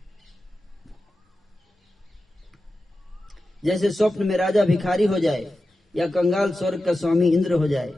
जैसे स्वप्न में राजा भिखारी हो जाए या कंगाल स्वर्ग का स्वामी इंद्र हो जाए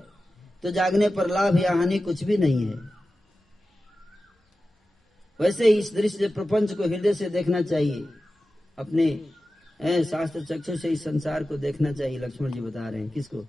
तो जागने पर लाभ या हानि कुछ भी नहीं है। वैसे ही इस दृश्य प्रपंच को हृदय से देखना चाहिए। अपने शास्त्र चक्षु से इस संसार को देखना चाहिए। लक्ष्मण जी बता रहे हैं, किसको?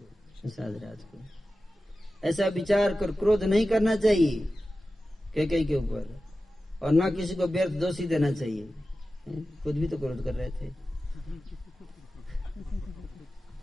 राज को। ऐसा विचार कर क्रोध नहीं करना चाहिए के कई के ऊपर। और ना किसी को व्यर्थ दोषी देना चाहिए। खुद भी तो क्रोध कर रहे थे।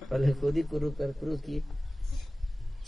पहले खुद ही क्रोध कर क्रोध किए।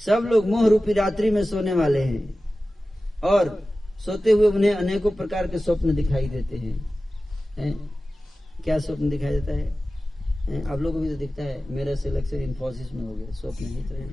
सब लोग मोह रूपी रात्रि में सोने वाले हैं और सोते हुए उन्हें अनेकों प्रकार के स्वप्न दिखाई देते हैं। है? क्या स्वप्न दिखाई देता है? आप लोगों को भी तो दिखता है, मेरा सिलेक्शन इन्फोसिस में हो गया, स्वप्न ही तो है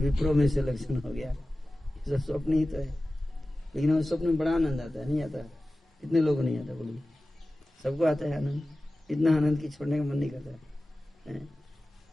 विप्रो में सिलेक्शन हो गया। सब स्वप्न ही तो है। लेकिन स्वप्न में बड़ा आनंद आता है, नहीं आता। कितने लोगों नहीं आता, बोलिए। सबको आता है आनंद। इतना आनंद की छोड़ने का मन नहीं करता। है?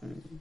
हाँ।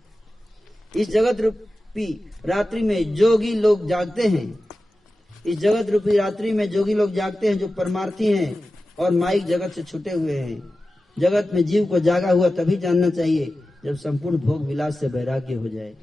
इस जगत रूपी रात्रि में जोगी लोग जागते हैं। इस जगत रूपी रात्रि में जोगी लोग जागते हैं जो परमार्थी हैं और माइक जगत से छुटे हुए हैं। जगत में जीव को जागा हुआ तभी जानना चाहिए जब संपूर्ण भोग विलास से वैराग्य हो जाए।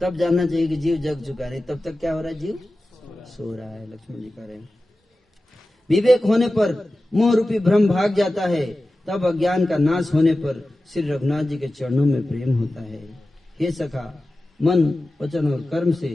तब जानना चाहिए कि जीव जग चुका नहीं तब तक क्या हो रहा है जीव? सो रहा है। लक्ष्मण जी कह रहे हैं। विवेक होने पर मोह रूपी भ्रम भाग जाता है तब अज्ञान का नाश होने पर श्री रघुनाथ जी के चरणों में प्रेम होता है। हे सखा मन वचन और कर्म से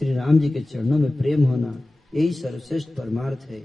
श्री राम जी के चरणों में प्रेम होना यही सर्वश्रेष्ठ परमार्थ है।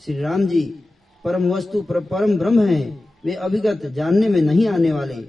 श्री राम जी परम वस्तु पर, परम ब्रह्म है। वे अभिगत जानने में नहीं आने वाले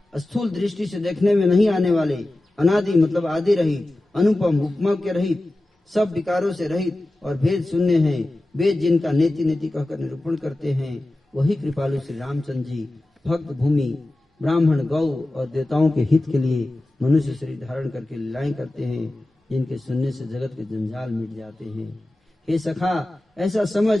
स्थूल दृष्टि से देखने में नहीं आने वाले अनादि मतलब आदि रहित अनुपम उपमा के रहित सब विकारों से रहित और भेद शून्य है। वेद जिनका नीति नीति कहकर निरूपण करते हैं, वही कृपालु श्री रामचंद्र जी, भक्त भूमि, ब्राह्मण गौ और देवताओं के हित के लिए मनुष्य शरीर धारण करके लीलाएँ करते हैं, जिनके सुनने से जगत के जंजाल मिट जाते हैं। हे सखा, ऐसा समझ,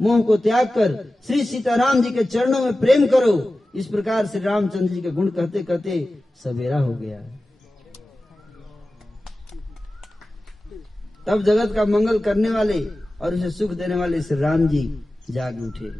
मोह को त्याग कर श्री सीताराम जी के चरणों में प्रेम करो। इस प्रकार श्री रामचंद्र जी के गुण कहते कहते सवेरा हो गया। तब जगत का मंगल करने वाले और उसे सुख देने वाले श्री राम जी जाग उठे।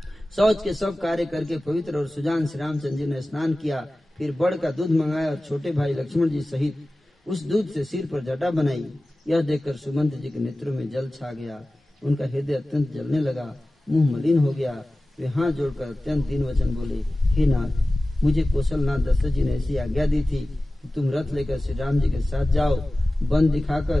शौच के सब कार्य करके पवित्र और सुजान श्री रामचंद्र जी ने स्नान किया, फिर बड़ का दूध मंगाया और छोटे भाई लक्ष्मण जी सहित उस दूध से सिर पर जटा बनाई। यह देखकर सुमंत जी के नेत्रों में जल छा गया। उनका हृदय अत्यंत जलने लगा, मुँह मलिन हो गया। वे हाथ जोड़कर अत्यंत दिन वचन बोले, हे नाथ, मुझे कौशल नाथ दशरथ जी ने ऐसी आज्ञा दी थी तुम रथ लेकर श्री राम जी के साथ जाओ बंद दिखाकर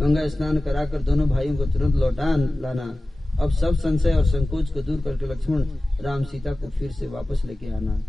गंगा स्नान कराकर दोनों भाइयों को तुरंत लौटा लाना। अब सब संशय और संकोच को दूर करके लक्ष्मण राम सीता को फिर से वापस लेके आना।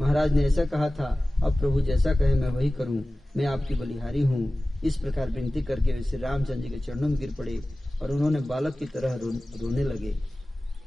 महाराज ने ऐसा कहा था अब प्रभु जैसा कहे मैं वही करूँ। मैं आपकी बलिहारी हूँ। इस प्रकार विनती करके वे श्री रामचंद्र जी के चरणों में गिर पड़े और उन्होंने बालक की तरह रो, रोने लगे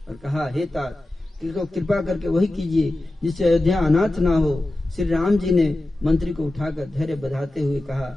और कहा हे तात कृपा करके वही कीजिए जिससे अयोध्या अनाथ ना हो। श्री राम जी ने मंत्री को उठाकर धैर्य बधाते हुए कहा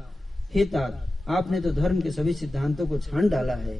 हे तात आपने तो धर्म के सभी सिद्धांतों को छान डाला है।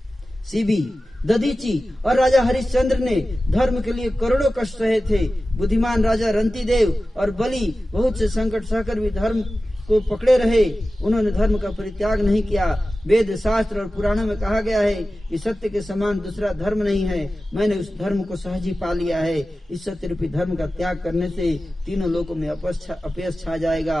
सीबी ददीची और राजा हरिश्चंद्र ने धर्म के लिए करोड़ों कष्ट सहे थे। बुद्धिमान राजा रंतीदेव और बलि, बहुत से संकट सहकर भी धर्म को पकड़े रहे, उन्होंने धर्म का परित्याग नहीं किया। वेद शास्त्र और पुराणों में कहा गया है कि सत्य के समान दूसरा धर्म नहीं है। मैंने उस धर्म को सहज ही पा लिया है। इस सत्य रूपी धर्म का त्याग करने से तीनों लोगों में अपयश छा जाएगा।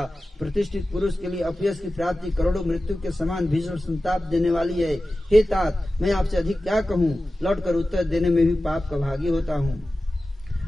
प्रतिष्ठित पुरुष के लिए अपयश की प्राप्ति करोड़ों मृत्यु के समान भीषण संताप देने वाली है। हे तात, मैं आपसे अधिक क्या कहूँ? लौट कर उत्तर देने में भी पाप का भागी होता हूँ।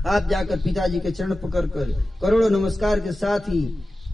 आप जाकर पिताजी के चरण पकड़ कर करोड़ों नमस्कार के साथ ही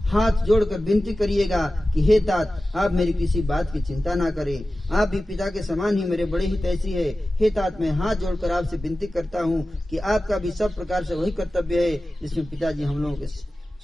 हाथ जोड़कर विनती करिएगा कि हे तात आप मेरी किसी बात की चिंता ना करें। आप भी पिता के समान ही मेरे बड़े ही तैसी है। हे तात मैं हाथ जोड़कर आपसे विनती करता हूँ कि आपका भी सब प्रकार से वही कर्तव्य है जिसमें पिताजी हम लोगों के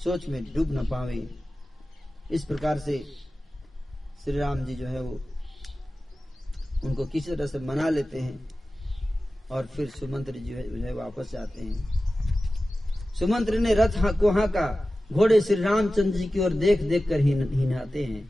सोच में डूब न पावे। इस प्रकार से श्री राम जी जो है वो उनको किसी तरह से मना लेते हैं और फिर सुमंत्र जी जो है वापस जाते हैं। सुमंत्र ने रथ को हाँ का घोड़े श्री रामचंद्र जी की ओर देख देख कर ही हिनाते हैं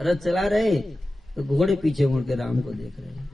रथ चला रहे तो घोड़े पीछे मुड़ के राम को देख रहे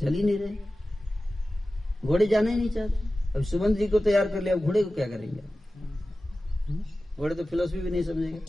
चल ही नहीं रहे। घोड़े जाना ही नहीं चाहते। अब सुमंत जी को तैयार कर लिया, अब घोड़े को क्या करेंगे? घोड़े तो फिलोसफी भी नहीं समझेंगे?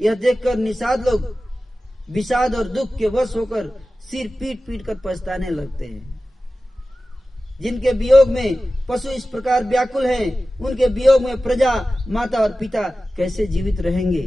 यह देखकर निषाद लोग विषाद और दुख के वश होकर सिर पीट पीट कर पछताने लगते हैं। जिनके वियोग में पशु इस प्रकार व्याकुल हैं, उनके वियोग में प्रजा माता और पिता कैसे जीवित रहेंगे?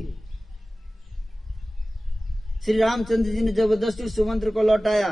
श्री रामचंद्र जी ने ज़बरदस्ती सुमंत्र को लौटाया।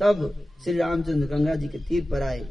तब श्री रामचंद्र गंगा जी के तीर पर आए।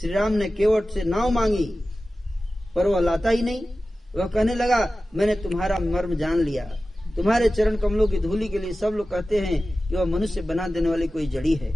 श्री राम ने केवट से नाव मांगी पर वह लाता ही नहीं। वह कहने लगा मैंने तुम्हारा मर्म जान लिया। तुम्हारे चरण कमलों की धूली के लिए सब लोग कहते हैं कि वह मनुष्य बना देने वाली कोई जड़ी है।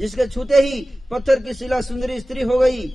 जिसके छूते ही पत्थर की शिला सुंदरी स्त्री हो गई।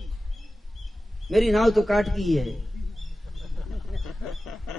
मेरी नाव तो काट की है।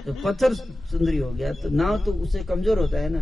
तो पत्थर सुंदरी हो गया तो नाव तो उससे कमज़ोर होता है ना।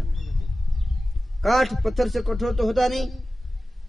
काठ पत्थर से कठोर तो होता नहीं।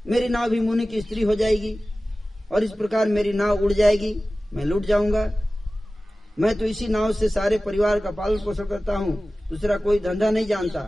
मेरी नाव भी मुनि की स्त्री हो जाएगी और इस प्रकार मेरी नाव उड़ जाएगी। मैं लुट जाऊँगा। मैं तो इसी नाव से सारे परिवार का पालन पोषण करता हूँ। दूसरा कोई धंधा नहीं जानता।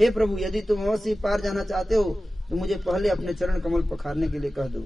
हे प्रभु, यदि तुम अवश्य पार जाना चाहते हो तो मुझे पहले अपने चरण कमल पखारने के लिए कह दो।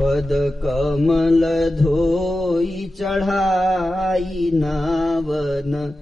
पद कमल धोई चढ़ाई, नावन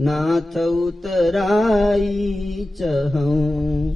नाथ उतराई चहूं।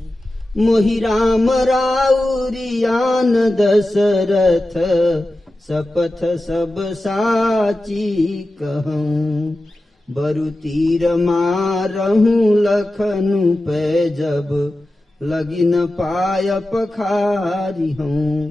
मोहि राम राउरियान दशरथ, सपथ सब साची कहूँ। बरु तीर मारहूं लखनु पे जब लगी न पाय पखारी हूँ।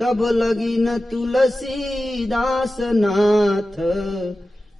तब लगी न तुलसी दास नाथ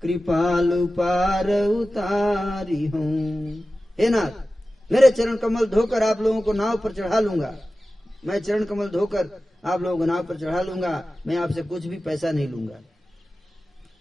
कृपालु पार उतारी हूँ। हे नाथ, मेरे चरण कमल धोकर आप लोगों को नाव पर चढ़ा लूँगा। मैं चरण कमल धोकर आप लोगों को नाव पर चढ़ा लूँगा। मैं आपसे कुछ भी पैसा नहीं लूँगा।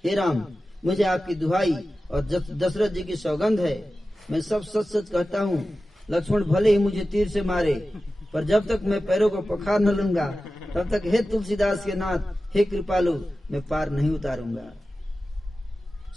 हे राम मुझे आपकी दुहाई और दशरथ जी की सौगंध है। मैं सब सच सच कहता हूँ, लक्ष्मण भले ही मुझे तीर से मारे, पर जब तक मैं पैरों को पखार न लूँगा, तब तक हे तुलसीदास के नाथ, हे कृपालु, मैं पार नहीं उतारूँगा।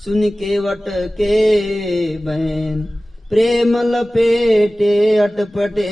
सुन के वट के बहन, प्रेम लपेटे, अटपटे,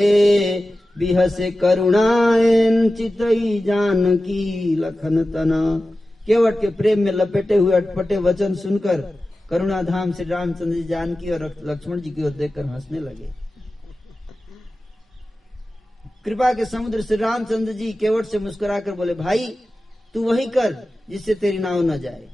बिहसे करुणायन चितई जान की लखन तना। केवट के प्रेम में लपेटे हुए अटपटे वचन सुनकर करुणा धाम श्री रामचंद्र जी जानकी और लक्ष्मण जी की ओर देखकर हंसने लगे। कृपा के समुद्र श्री रामचंद्र जी केवट से मुस्कुराकर बोले, भाई, तू वही कर जिससे तेरी नाव न जाए।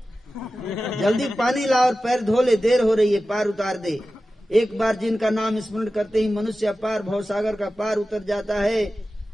जल्दी पानी ला और पैर धो ले, देर हो रही है, पार उतार दे। एक बार जिनका नाम स्मरण करते ही मनुष्य पार भवसागर का पार उतर जाता है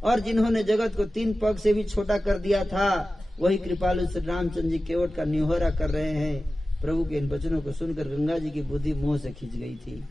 और जिन्होंने जगत को तीन पग से भी छोटा कर दिया था वही कृपालु श्री रामचंद्र जी केवट का निहोरा कर रहे हैं। प्रभु के इन वचनों को सुनकर गंगा जी की बुद्धि मोह से खींच गई थी।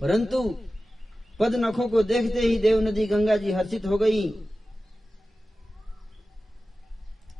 परंतु पद नखों को देखते ही देव नदी गंगा जी हर्षित हो गई।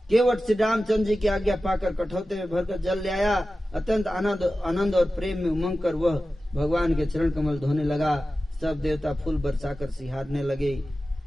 केवट श्री रामचंद्र जी की आज्ञा पाकर कठौते में भरकर जल ले आया। अत्यंत आनंद आनंद और प्रेम में उमंग कर वह भगवान के चरण कमल धोने लगा। सब देवता फूल बरसाकर सिहारने लगे।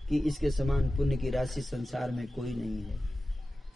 कि इसके समान पुण्य की राशि संसार में कोई नहीं है।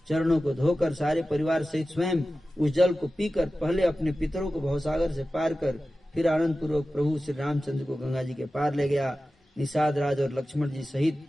चरणों को धोकर, सारे परिवार सहित स्वयं उस जल को पीकर, पहले अपने पितरों को भवसागर से पार कर, फिर आनंद पूर्वक प्रभु श्री रामचंद्र को गंगा जी के पार ले गया। निषाद राज और लक्ष्मण जी सहित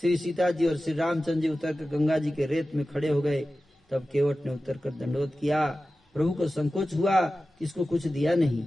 श्री सीता जी और श्री रामचंद्र जी उतर कर गंगा जी के रेत में खड़े हो गए। तब केवट ने उतर कर दंडोत किया। प्रभु को संकोच हुआ इसको कुछ दिया नहीं।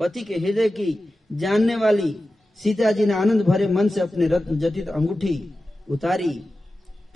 पति के हृदय की जानने वाली सीता जी ने आनंद भरे मन से अपने रत्न जटित अंगूठी उतारी।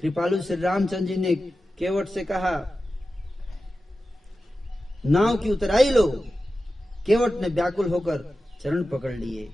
कृपालु श्री रामचंद्र जी ने केवट से कहा, नाव की उतराई लो। केवट ने व्याकुल होकर चरण पकड़ लिए।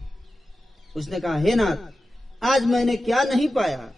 उसने कहा, हे नाथ, आज मैंने क्या नहीं पाया?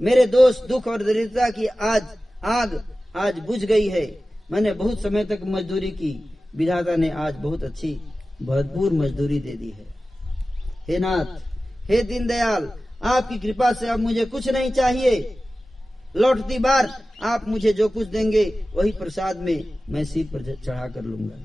मेरे दोष, दुख और दरिद्रता की आज आग आज बुझ गई है। मैंने बहुत समय तक मजदूरी की। विधाता ने आज बहुत अच्छी भरपूर मजदूरी दे दी है। हे नाथ, हे दीनदयाल, आपकी कृपा से अब मुझे कुछ नहीं चाहिए। लौटती बार, आप मुझे जो कुछ देंगे, वही प्रसाद में मैं सिर पर चढ़ा कर लूँगा।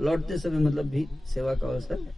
लौटते समय मतलब भी सेवा का अवसर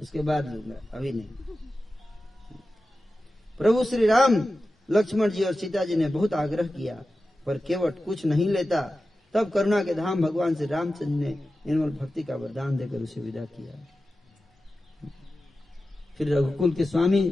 उसके बाद लूँगा, अभी नहीं। प्रभु श्री राम, लक्ष्मण जी और सीता जी ने बहुत आग्रह किया, पर केवट कुछ नहीं लेता। तब करुणा के धाम भगवान श्री रामचंद्र ने निर्मल भक्ति का वरदान देकर उसे विदा किया। फिर रघुकुल के स्वामी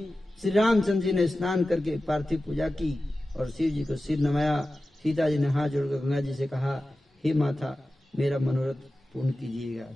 श्री रामचंद्र जी ने स्नान करके पार्थिव पूजा की और शिव जी को सिर नवाया सीता जी ने हाथ जोड़कर गंगा जी से कहा, हे माता, मेरा मनोरथ पूर्ण कीजिएगा।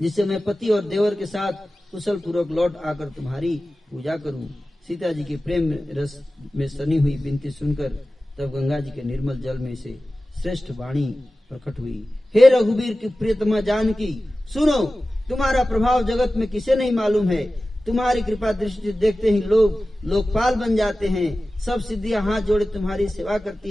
जिससे मैं पति और देवर के साथ कुशल पूर्वक लौट आकर तुम्हारी पूजा करूँ। सीता जी के प्रेम रस में सनी हुई विनती सुनकर तब गंगा जी के निर्मल जल में से श्रेष्ठ वाणी प्रकट हुई। हे रघुवीर की प्रियतमा जानकी, सुनो, तुम्हारा प्रभाव जगत में किसे नहीं मालूम है? तुम्हारी कृपा दृष्टि देखते ही लोग, लोकपाल बन जाते हैं। सब सिद्धियाँ हाथ जोड़े तुम्हारी सेवा करती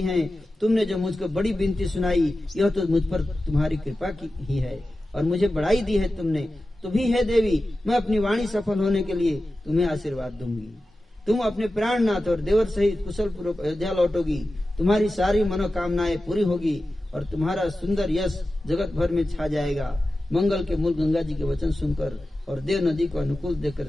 हैं। तुमने जो मुझको बड़ी विनती सुनाई, यह तो मुझ पर तुम्हारी कृपा की ही है। और मुझे बढ़ाई दी है तुमने। तो भी है देवी। मैं अपनी वाणी सफल होने के लिए तुम्हें आशीर्वाद दूँगी। तुम अपने प्राणनाथ और देवर सहित कुशल पूर्वक अयोध्या लौटोगी। तुम्हारी सारी मनोकामनाएँ पूरी होगी और तुम्हारा सुंदर यश जगत भर में छा जाएगा। मंगल के मूल गंगा जी के वचन सुनकर और देव नदी को अनुकूल देखकर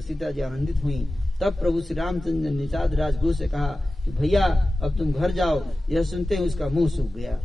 सीता जी आनंदित हुई। तब प्रभु श्री रामचंद्र निषाद राजगुरु से कहा कि, भैया, अब तुम घर जाओ। यह सुनते ही उसका मुँह सूख गया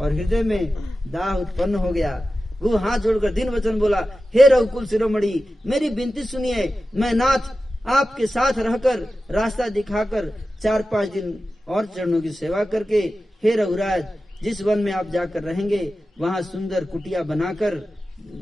और हृदय में दाह उत्पन्न हो गया। वो हाथ जोड़कर दिन वचन बोला, हे रघुकुल शिरोमणि, मेरी विनती सुनिए। मैं नाथ आपके साथ रहकर रास्ता दिखाकर चार पाँच दिन और चरणों की सेवा करके, हे रघुराज, जिस वन में आप जाकर रहेंगे, वहाँ सुंदर कुटिया बनाकर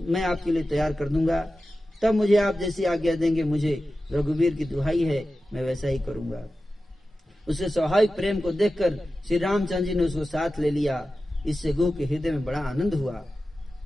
मैं आपके लिए तैयार कर दूँगा। तब मुझे आप जैसी आज्ञा देंगे, मुझे रघुवीर की दुहाई है, मैं वैसा ही करूँगा। उसके स्वाभाविक प्रेम को देखकर श्री रामचंद्र जी ने उसको साथ ले लिया। इससे गुह के हृदय में बड़ा आनंद हुआ।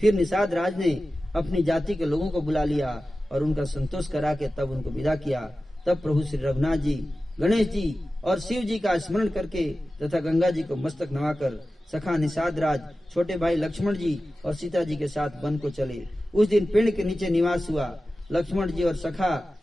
फिर निषाद राज ने अपनी जाति के लोगों को बुला लिया। और उनका संतोष करा के तब उनको विदा किया। तब प्रभु श्री रघुनाथ जी, गणेश जी और शिव जी का स्मरण करके तथा गंगा जी को मस्तक नवाकर सखा निषाद राज छोटे भाई लक्ष्मण जी और सीता जी के साथ वन को चले। उस दिन पेड़ के नीचे निवास हुआ। लक्ष्मण जी और सखा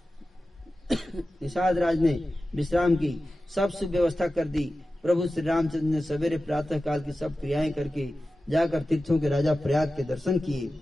निषाद राज ने विश्राम की। सब सुव्यवस्था कर दी। प्रभु श्री रामचंद्र ने सवेरे प्रातः काल की सब क्रियाएँ करके जाकर तीर्थों के राजा प्रयाग के दर्शन किए।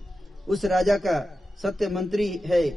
उस राजा का सत्य मंत्री है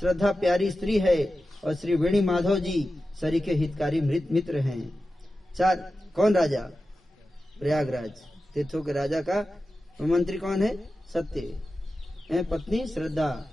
श्रद्धा प्यारी स्त्री है और श्री वेणी माधव जी सरी के हितकारी मृत मित्र हैं। चार कौन राजा? प्रयागराज। तीर्थों के राजा का मंत्री कौन है? सत्य। है पत्नी श्रद्धा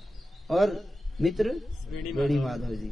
और मित्र वेणी माधव। जी।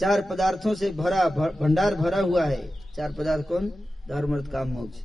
चार पदार्थों से भरा भंडार भरा हुआ है। चार पदार्थ कौन? धर्म काम मोक्ष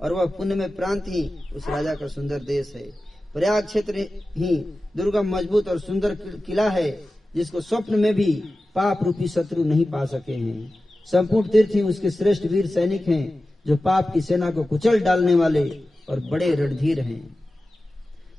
और वह पुण्य में प्रांत ही उस राजा का सुंदर देश है। प्रयाग क्षेत्र ही दुर्गम, मज़बूत और सुंदर किला है, जिसको स्वप्न में भी पाप रूपी शत्रु नहीं पा सके हैं। संपूर्ण तीर्थ उसके श्रेष्ठ वीर सैनिक हैं, जो पाप की सेना को कुचल डालने वाले और बड़े रणधीर हैं।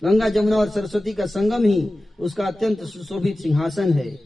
गंगा जमुना और सरस्वती का संगम ही उसका अत्यंत सुशोभित सिंहासन है।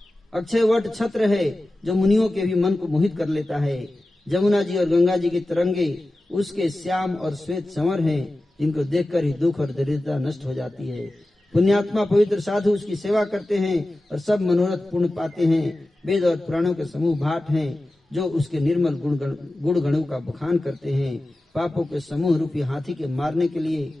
अक्षय वट छत्र है, जो मुनियों के भी मन को मोहित कर लेता है। जमुना जी और गंगा जी की तरंगे उसके श्याम और श्वेत समर हैं जिनको देखकर ही दुख और दरिद्रता नष्ट हो जाती है। पुण्यात्मा पवित्र साधु उसकी सेवा करते हैं और सब मनोरथ पूर्ण पाते हैं। वेद और पुराणों के समूह भाट हैं, जो उसके निर्मल गुण गुण गणों का बखान करते हैं। पापों के समूह रूपी हाथी के मारने के लिए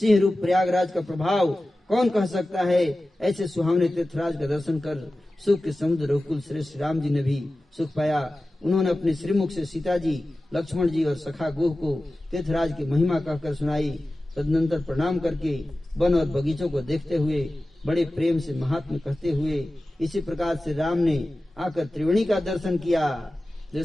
सिंह रूप प्रयागराज का प्रभाव कौन कह सकता है? ऐसे सुहावने तीर्थराज का दर्शन कर सुख के समुद्र रघुकुल श्रेष्ठ राम जी ने भी सुख पाया। उन्होंने अपने श्रीमुख से सीता जी लक्ष्मण जी और सखा गोह को तीर्थराज की महिमा कहकर सुनाई। तदनंतर प्रणाम करके वन और बगीचों को देखते हुए, बड़े प्रेम से महात्मा कहते हुए, इसी प्रकार से राम ने आकर त्रिवेणी का दर्शन किया, जो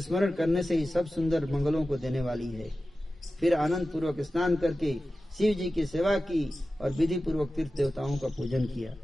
स्मरण करने से ही सब सुंदर मंगलों को देने वाली है। फिर आनंद पूर्वक स्नान करके शिव जी की सेवा की और विधि पूर्वक तीर्थ देवताओं का पूजन किया।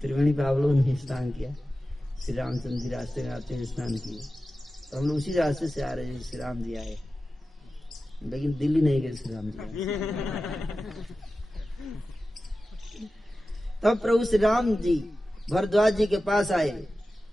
त्रिवेणी पे आप लोगों ने स्नान किया। श्री रामचंद्र जी रास्ते में आते हुए स्नान किए। तो हम लोग उसी रास्ते से आ रहे हैं श्री राम जी आए। लेकिन दिल्ली नहीं गए श्री राम जी तब प्रभु श्री राम जी भरद्वाज जी के पास आए।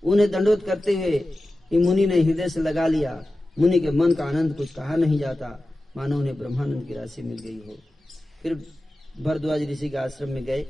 उन्हें दंडोत करते हुए कि मुनि ने हृदय से लगा लिया। मुनि के मन का आनंद कुछ कहा नहीं जाता। मानो उन्हें ब्रह्मानंद की राशि मिल गई हो। फिर भरद्वाज ऋषि के आश्रम में गए।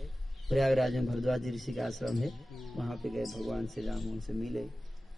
प्रयागराज में भरद्वाज ऋषि का आश्रम है। वहाँ पे गए भगवान श्री राम उनसे मिले।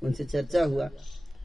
उनसे चर्चा हुआ।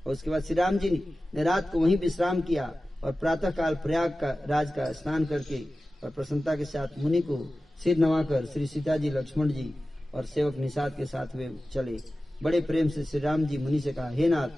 और उसके बाद श्री राम जी ने रात को वहीं विश्राम किया। और प्रातः काल प्रयाग का राज का स्नान करके और प्रसन्नता के साथ मुनि को सिर नवाकर श्री सीता जी लक्ष्मण जी और सेवक निषाद के साथ वे चले। बड़े प्रेम से श्री राम जी मुनि से कहा, हे नाथ,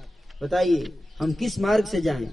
बताइए, हम किस मार्ग से जाएँ?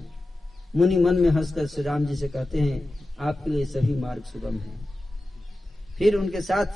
मुनि मन में हंसकर श्री राम जी से कहते हैं, आपके लिए सभी मार्ग सुगम है। फिर उनके साथ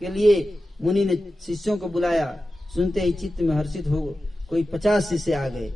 के लिए मुनि ने शिष्यों को बुलाया। सुनते ही चित्त में हर्षित हो कोई पचास शिष्य आ गए।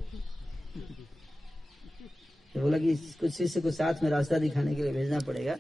तो बोला कि कुछ शिष्य को साथ में रास्ता दिखाने के लिए भेजना पड़ेगा।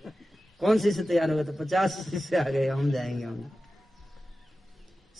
कौन शिष्य तैयार होगा? तो पचास शिष्य आ गए हम जाएँगे हम।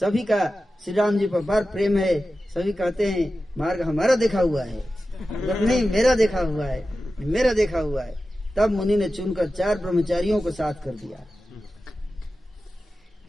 सभी का श्री राम जी पर बार प्रेम है। सभी कहते हैं, मार्ग हमारा देखा हुआ है। तो नहीं, मेरा देखा हुआ है। मेरा देखा हुआ है। तब मुनि ने चुनकर चार ब्रह्मचारियों को साथ कर दिया।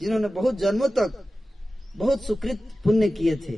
जिन्होंने बहुत जन्मों तक बहुत सुकृत पुण्य किए थे।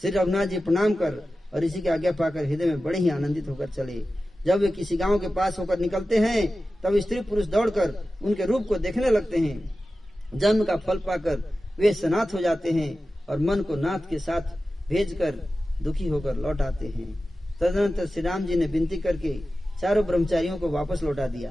श्री रघुनाथ जी प्रणाम कर और इसी की आज्ञा पाकर हृदय में बड़े ही आनंदित होकर चले। जब वे किसी गाँव के पास होकर निकलते हैं, तब स्त्री पुरुष दौड़कर उनके रूप को देखने लगते हैं। जन्म का फल पाकर वे सनाथ हो जाते हैं और मन को नाथ के साथ भेजकर दुखी होकर लौट आते हैं। तदनंतर श्री राम जी ने विनती करके चारों ब्रह्मचारियों को वापस लौटा दिया।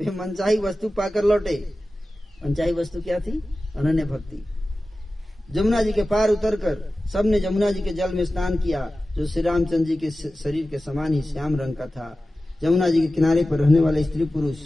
वे मनचाही वस्तु पाकर लौटे। मनचाही वस्तु क्या थी? अनन्य भक्ति। जमुना जी के पार उतर उतरकर सबने जमुना जी के जल में स्नान किया, जो श्री रामचंद्र जी के शरीर के समान ही श्याम रंग का था। जमुना जी के किनारे पर रहने वाले स्त्री पुरुष,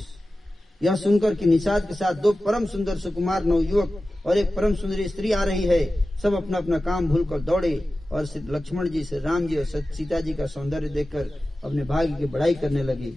यह सुनकर कि निषाद के साथ दो परम सुंदर सुकुमार नव युवक और एक परम सुंदरी स्त्री आ रही है, सब अपना अपना काम भूलकर दौड़े और श्री लक्ष्मण जी से राम जी और सीता जी का सौंदर्य देखकर अपने भाग्य की बढ़ाई करने लगे।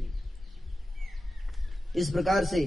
इस प्रकार से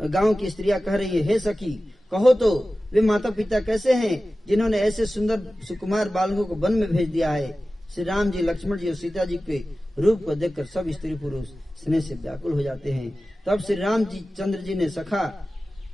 गाँव की स्त्रियाँ कह रही है, हे सखी कहो तो वे माता पिता कैसे हैं जिन्होंने ऐसे सुंदर सुकुमार बालकों को वन में भेज दिया है? श्री राम जी, लक्ष्मण जी और सीता जी के रूप को देखकर सब स्त्री पुरुष स्नेह से व्याकुल हो जाते हैं। तब श्री राम जी, चंद्र जी ने सखा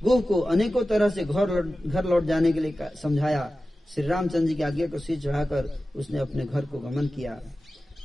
गुह को अनेकों तरह से घर घर लौट जाने के लिए समझाया। श्री रामचंद्र जी की आज्ञा को सिर चढ़ाकर उसने अपने घर को गमन किया।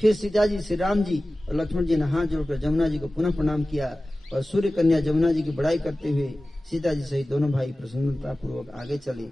फिर सीता जी, श्री राम जी और लक्ष्मण जी ने हाथ जोड़कर जमुना जी को पुनः प्रणाम किया। और सूर्य कन्या जमुना जी की बड़ाई करते हुए सीता जी सहित दोनों भाई प्रसन्नता पूर्वक आगे चले।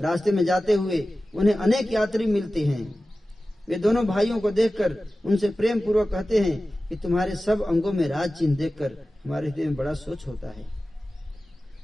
रास्ते में जाते हुए उन्हें अनेक यात्री मिलते हैं। वे दोनों भाइयों को देखकर उनसे प्रेम पूर्वक कहते हैं कि तुम्हारे सब अंगों में राज चिन्ह देखकर हमारे हृदय में बड़ा सोच होता है।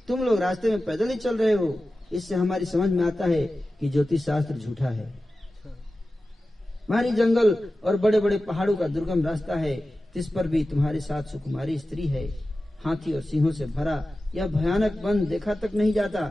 तुम लोग रास्ते में पैदल ही चल रहे हो। इससे हमारी समझ में आता है कि ज्योतिष शास्त्र झूठा है। हमारी जंगल और बड़े बड़े पहाड़ों का दुर्गम रास्ता है। जिस पर भी तुम्हारे साथ सुकुमारी स्त्री है, हाथी और सिंहों से भरा यह भयानक वन देखा तक नहीं जाता।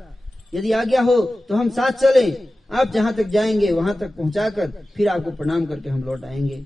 यदि आज्ञा हो तो हम साथ चले। आप जहाँ तक जाएँगे, वहाँ तक पहुंचाकर फिर आपको प्रणाम करके हम लौट आएँगे।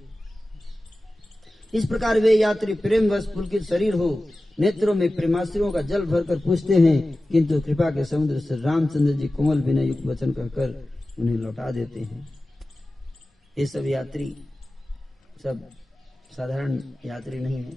इस प्रकार वे यात्री प्रेम वश पुलकित शरीर हो, नेत्रों में प्रेमाश्रियों का जल भरकर पूछते हैं, किंतु कृपा के समुद्र से रामचंद्र जी कोमल विनय युक्त वचन कहकर उन्हें लौटा देते हैं। ये सब यात्री सब साधारण यात्री नहीं है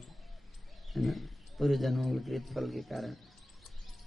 है ना? पूर्व जन्मों के फल के कारण,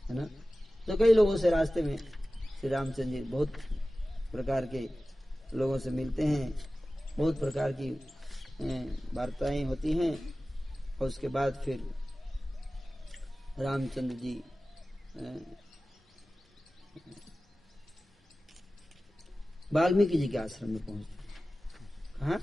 है ना? तो कई लोगों से रास्ते में श्री रामचंद्र जी बहुत प्रकार के लोगों से मिलते हैं, बहुत प्रकार की वार्ताएँ होती हैं, और उसके बाद फिर रामचंद्र जी वाल्मीकि जी के आश्रम में पहुँचते कहा?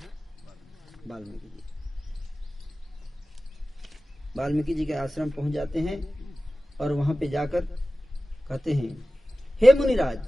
वाल्मीकि जी। वाल्मीकि जी के आश्रम पहुँच जाते हैं और वहाँ पे जाकर कहते हैं, हे मुनिराज,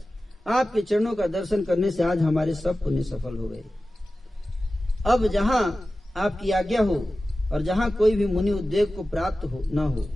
आपके चरणों का दर्शन करने से आज हमारे सब पुण्य सफल हो गए। अब जहाँ आपकी आज्ञा हो और जहाँ कोई भी मुनि उद्योग को प्राप्त हो, न हो,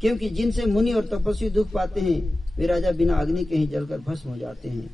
क्योंकि जिनसे मुनि और तपस्वी दुख पाते हैं, वे राजा बिना अग्नि के ही जलकर भस्म हो जाते हैं।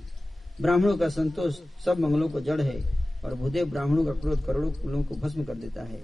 ब्राह्मणों का संतोष सब मंगलों को जड़ है और भूदेव ब्राह्मणों का क्रोध करोड़ों कुलों को भस्म कर देता है।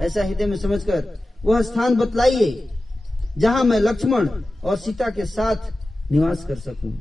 ऐसा हृदय में समझकर वह स्थान बतलाइए, जहाँ मैं लक्ष्मण और सीता के साथ निवास कर सकूँ।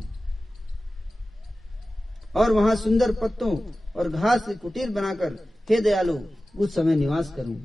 और वहाँ सुंदर पत्तों और घास के कुटीर बनाकर, हे दयालु, उस समय निवास करूँ।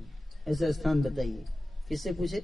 ऐसा स्थान बताइए। किससे पूछे?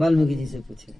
वाल्मीकि जी से पूछे।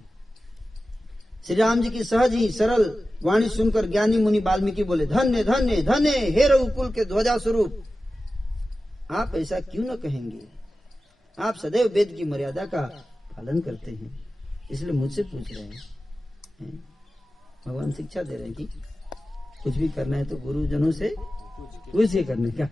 श्री राम जी की सहज ही सरल वाणी सुनकर ज्ञानी मुनि वाल्मीकि बोले, धन्य धन्य धन्य, हे रघुकुल के ध्वजा स्वरूप आप ऐसा क्यों न कहेंगे? आप सदैव वेद की मर्यादा का पालन करते हैं। इसलिए मुझसे पूछ रहे हैं। भगवान शिक्षा दे रहे हैं कि कुछ भी करना है तो गुरुजनों से पूछ के करने का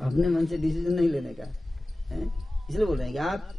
अपने मन से डिसीज़न नहीं लेने का। है? इसलिए बोल रहे हैं कि आप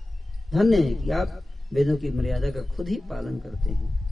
धन्य है कि आप वेदों की मर्यादा का खुद ही पालन करते हैं।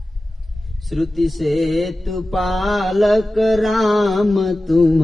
श्रुति से तु पालक राम तुम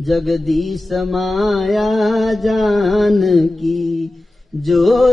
जगदीश माया जान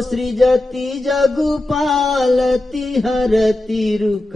सृजति जगु पालती हरति रुख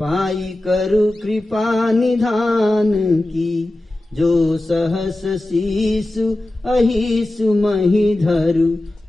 पाई करु कृपा निधान की जो सहस शीसु अहिसु मही धरु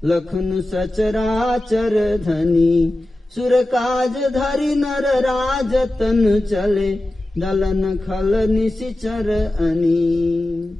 लखन सचराचर धनी सुर काज धरि नर राज तन चले दलन खल निशिचर अनी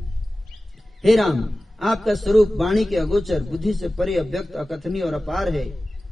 हे राम, आपका स्वरूप वाणी के अगोचर बुद्धि से परे अव्यक्त अकथनीय और अपार है।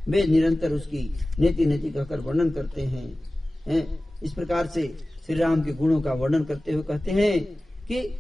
वे निरंतर उसकी नीति नीति कहकर वर्णन करते हैं। हैं? इस प्रकार से श्री राम के गुणों का वर्णन करते हुए कहते हैं कि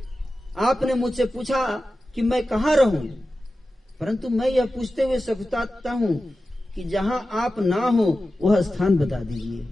आपने मुझसे पूछा कि मैं कहाँ रहूँ? परंतु मैं यह पूछते हुए सकुताता हूँ कि जहाँ आप ना हो, वह स्थान बता दीजिए।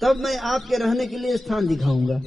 तब मैं आपके रहने के लिए स्थान दिखाऊँगा।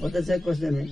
बहुत अच्छा क्वेश्चन है,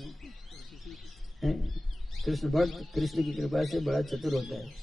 है? कृष्ण भक्त कृष्ण की कृपा से बड़ा चतुर होता है।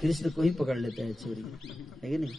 कृष्ण को ही पकड़ लेता है चोरी। है कि नहीं?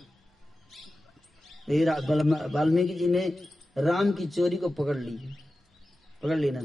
वाल्मीकि जी ने राम की चोरी को पकड़ ली। पकड़ ली ना?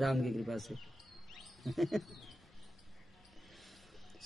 राम की कृपा से।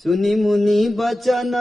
सुनी मुनि बचन,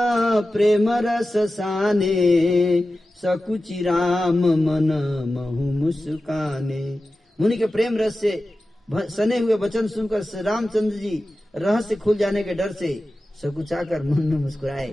प्रेम रस साने, सकुचि राम मन महु मुस्काने। मुनि के प्रेम रस से सने हुए वचन सुनकर रामचंद्र जी रहस्य खुल जाने के डर से सकुचाकर मन में मुस्कुराए।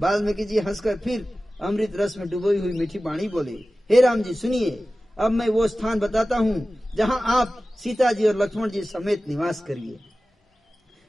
वाल्मीकि जी हंसकर फिर अमृत रस में डुबोई हुई मीठी बाणी बोले, हे राम जी, सुनिए, अब मैं वो स्थान बताता हूँ जहाँ आप सीता जी और लक्ष्मण जी समेत निवास करिए।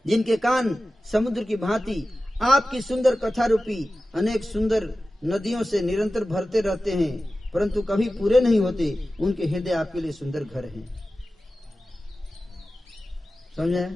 जिनके कान समुद्र की भांति आपकी सुंदर कथा रूपी अनेक सुंदर नदियों से निरंतर भरते रहते हैं, परंतु कभी पूरे नहीं होते। उनके हृदय आपके लिए सुंदर घर हैं। समझा?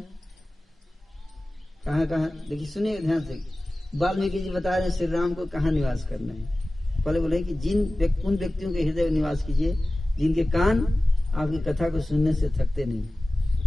कहा कहा? देखिए, सुनिए ध्यान से। वाल्मीकि जी बता रहे हैं, श्री राम को कहा निवास करना है? पहले बोले कि जिन उन व्यक्तियों के हृदय निवास कीजिए, जिनके कान आपकी कथा को सुनने से थकते नहीं।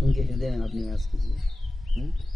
उनके हृदय में आप निवास कीजिए?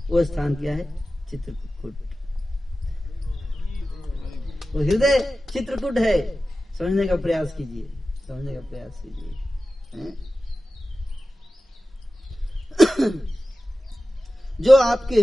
वो स्थान क्या है चित्रकूट। वो हृदय चित्रकूट है। समझने का प्रयास कीजिए। समझने का प्रयास कीजिए। जो आपके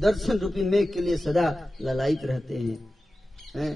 दर्शन रूपी मेघ के लिए सदा ललायित रहते हैं। है?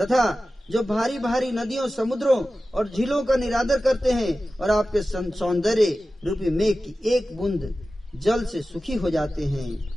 तथा जो भारी भारी नदियों, समुद्रों और झीलों का निरादर करते हैं और आपके सौंदर्य रूपी मेघ की एक बूंद जल से सुखी हो जाते हैं,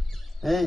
है?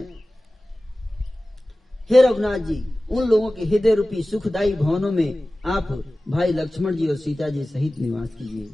हे रघुनाथ जी, उन लोगों के हृदय रूपी सुखदायी भवनों में आप भाई लक्ष्मण जी और सीता जी सहित निवास कीजिए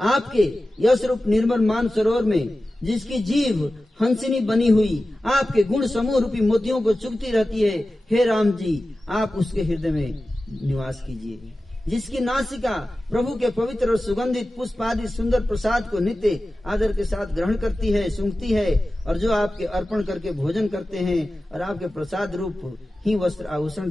आपके यश रूप निर्मल मान सरोवर में, जिसकी जीव हंसिनी बनी हुई, आपके गुण समूह रूपी मोतियों को चुगती रहती है, हे राम जी, आप उसके हृदय में निवास कीजिए जिसकी नासिका प्रभु के पवित्र और सुगंधित पुष्प आदि सुंदर प्रसाद को नित्य आदर के साथ ग्रहण करती है सुखती है और जो आपके अर्पण करके भोजन करते हैं और आपके प्रसाद रूप ही वस्त्र आभूषण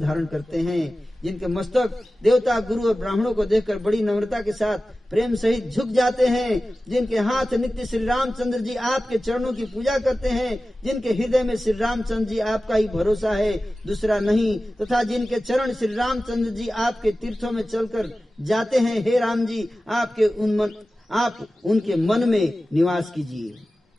धारण करते हैं। जिनके मस्तक देवता गुरु और ब्राह्मणों को देखकर बड़ी नम्रता के साथ प्रेम सहित झुक जाते हैं। जिनके हाथ नित्य श्री रामचंद्र जी आपके चरणों की पूजा करते हैं जिनके हृदय में श्री रामचंद्र जी आपका ही भरोसा है। दूसरा नहीं तथा जिनके चरण श्री रामचंद्र जी आपके तीर्थों में चलकर जाते हैं हे राम जी आपके उन मन, आप उनके मन में निवास कीजिए।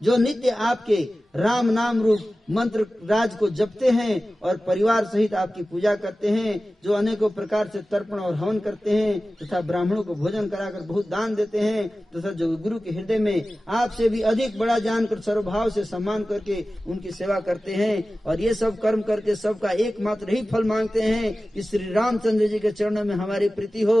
जो नित्य आपके राम नाम रूप मंत्र राज को जपते हैं और परिवार सहित आपकी पूजा करते हैं, जो अनेकों प्रकार से तर्पण और हवन करते हैं, तथा ब्राह्मणों को भोजन कराकर बहुत दान देते हैं, तथा जो गुरु के हृदय में आपसे भी अधिक बड़ा जानकर सर्वभाव से सम्मान करके उनकी सेवा करते हैं, और ये सब कर्म करके सबका एकमात्र ही फल मांगते हैं कि श्री रामचंद्र जी के चरणों में हमारी प्रीति हो।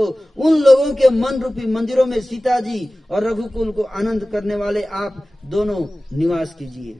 उन लोगों के मन रूपी मंदिरों में सीता जी और रघुकुल को आनंद करने वाले आप दोनों निवास कीजिए।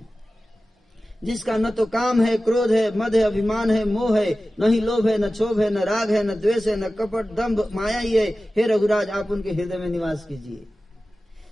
जिसका न तो काम है, क्रोध है, मद है, अभिमान है, मोह है, न ही लोभ है, न क्षोभ है, न राग है, न द्वेष है, न कपट, दम्भ, माया ही है। हे रघुराज, आप उनके हृदय में निवास कीजिए।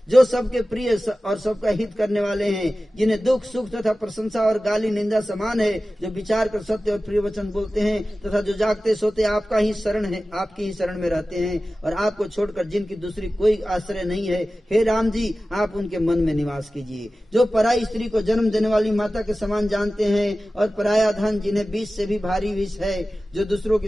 जो सबके प्रिय और सबका हित करने वाले हैं, जिन्हें दुख, सुख तथा प्रशंसा और गाली निंदा समान है, जो विचार कर सत्य और प्रिय वचन बोलते हैं, तथा जो जागते सोते आपका ही शरण है, आपकी ही शरण में रहते हैं, और आपको छोड़कर जिनकी दूसरी कोई आश्रय नहीं है, हे राम जी, आप उनके मन में निवास कीजिए। जो पराई स्त्री को जन्म देने वाली माता के समान जानते हैं, और पराया धन जिन्हें बीच से भी भारी विष है, जो दूसरों की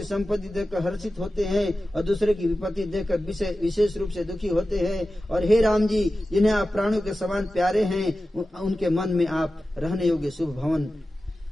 संपत्ति देखकर हर्षित होते हैं, और दूसरे की विपत्ति देखकर विशेष रूप से दुखी होते हैं, और हे राम जी जिन्हें आप प्राणों के समान प्यारे हैं उनके मन में आप रहने योग्य शुभ भवन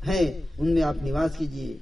है, उनमें आप निवास कीजिए।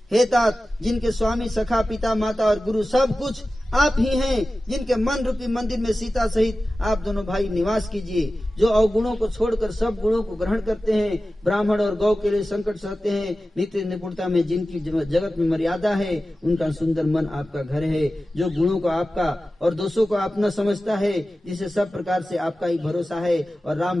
हे तात, जिनके स्वामी, सखा, पिता, माता और गुरु सब कुछ आप ही हैं जिनके मन रूपी मंदिर में सीता सहित आप दोनों भाई निवास कीजिए, जो अवगुणों को छोड़कर सब गुणों को ग्रहण करते हैं, ब्राह्मण और गौ के लिए संकट सहते हैं, नित्य निपुणता में जिनकी जगत में मर्यादा है, उनका सुंदर मन आपका घर है, जो गुणों को आपका और दोषों को अपना समझता है, जिसे सब प्रकार से आपका ही भरोसा है, और राम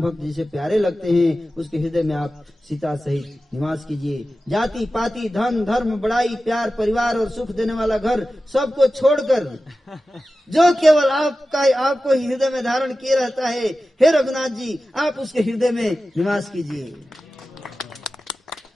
भक्त जिसे प्यारे लगते हैं, उसके हृदय में आप सीता सहित निवास कीजिए। जाति, पाति, धन, धर्म, बड़ाई, प्यार, परिवार और सुख देने वाला घर सबको छोड़कर जो केवल आपका आपको हृदय में धारण किए रहता है। हे रघुनाथ जी, आप उसके हृदय में निवास कीजिए।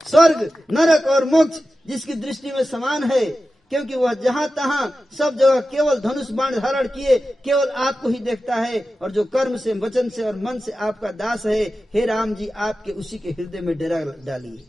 स्वर्ग, नरक और मोक्ष जिसकी दृष्टि में समान है, क्योंकि वह जहाँ तहाँ सब जगह केवल धनुष बाण धारण किए, केवल आपको ही देखता है, और जो कर्म से, वचन से और मन से आपका दास है, हे राम जी, आपके उसी के हृदय में डेरा डालिए।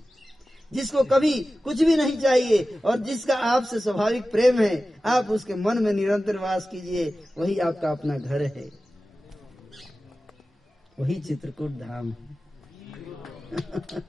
जिसको कभी कुछ भी नहीं चाहिए और जिसका आपसे स्वाभाविक प्रेम है, आप उसके मन में निरंतर वास कीजिए, वही आपका अपना घर है। वही चित्रकूट धाम है।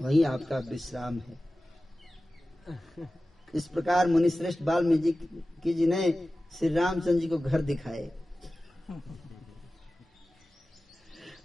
वही आपका विश्राम है। इस प्रकार मुनिश्रेष्ठ वाल्मीकि जी ने श्री रामचंद्र जी को घर दिखाए।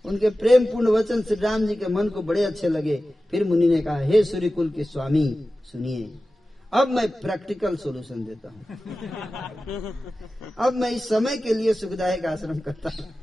उनके प्रेम पूर्ण वचन श्री राम जी के मन को बड़े अच्छे लगे। फिर मुनि ने कहा, हे सूर्य कुल के स्वामी, सुनिए। अब मैं प्रैक्टिकल सोल्यूशन देता हूँ। अब मैं इस समय के लिए सुखदायक आश्रम करता हूँ।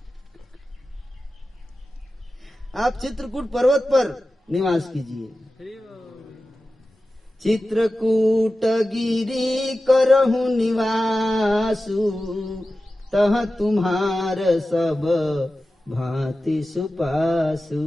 आप चित्रकूट पर्वत पर निवास कीजिए। चित्रकूट गिरी करहु निवासु, तह तुम्हार सब भांति सुपासु।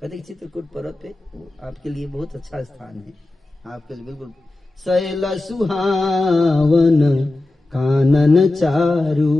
कहते चित्रकूट पर्वत पे आपके लिए बहुत अच्छा स्थान है। आपके लिए बिल्कुल शैल सुहावन, कानन चारु,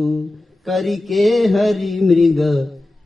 करिके हरि मृग,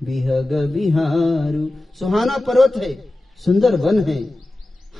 बिहग बिहारू। सुहाना पर्वत है, सुंदर वन है।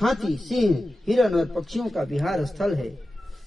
हाथी, सिंह, हिरण और पक्षियों का बिहार स्थल है।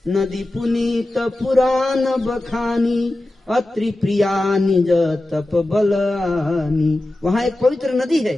नदी पुनीत, पुराण बखानी अत्रि प्रिया निज तप बलानी वहाँ एक पवित्र नदी है,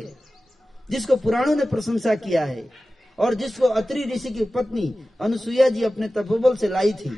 जिसको पुराणों ने प्रशंसा किया है, और जिसको अत्रि ऋषि की पत्नी अनुसुईया जी अपने तपोबल से लाई थी।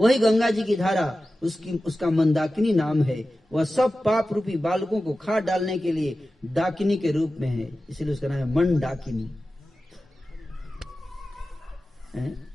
वही गंगा जी की धारा, उसकी, उसका मंदाकिनी नाम है। वह सब पाप रूपी बालकों को खा डालने के लिए डाकिनी के रूप में है। इसलिए उसका नाम है मन डाकिनी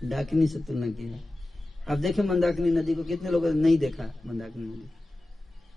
डाकिनी से तुलना किया अब देखे मंदाकिनी नदी को कितने लोगों ने नहीं देखा, मंदाकिनी नदी।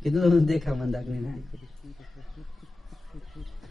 कितने लोगों ने देखा मंदाकिनी नदी?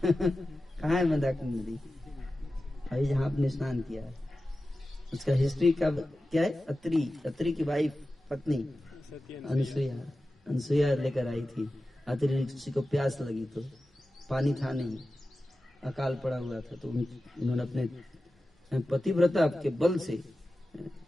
कहा है मंदाकिनी नदी? भाई, जहाँ आपने स्नान किया है। उसका हिस्ट्री का क्या है? अत्री अत्री की वाइफ पत्नी, अनुसुईया। अनुसुईया लेकर आई थी। अत्री ऋषि को प्यास लगी तो पानी था नहीं, अकाल पड़ा हुआ था तो उन्होंने अपने पतिव्रता के बल से,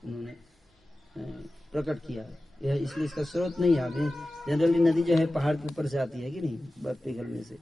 उन्होंने प्रकट किया। यह इसलिए इसका स्रोत नहीं है जनरली नदी जो है पहाड़ के ऊपर से आती है कि नहीं? बर्फ़ पिघलने से।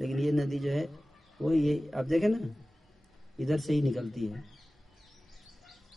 लेकिन ये नदी जो है, वो ये, आप देखें ना, इधर से ही निकलती है।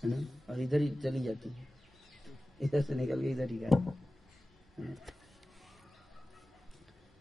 है ना? और इधर ही चली जाती है। इधर से निकल के इधर ही गया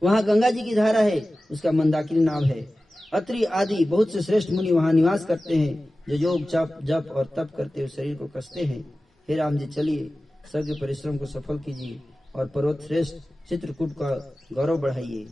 वहाँ गंगा जी की धारा है, उसका मंदाकिनी नाम है। अत्रि आदि बहुत से श्रेष्ठ मुनि वहाँ निवास करते हैं, जो योग, जप जप और तप करते हुए शरीर को कसते हैं। हे राम जी चलिए सबके परिश्रम को सफल कीजिए और पर्वत श्रेष्ठ चित्रकूट का गौरव बढ़ाइए।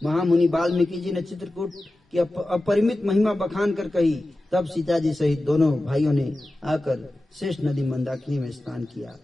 महामुनि वाल्मीकि जी ने चित्रकूट की अपरिमित महिमा बखान कर कही, तब सीता जी सहित दोनों भाइयों ने आकर श्रेष्ठ नदी मंदाकिनी में स्नान किया।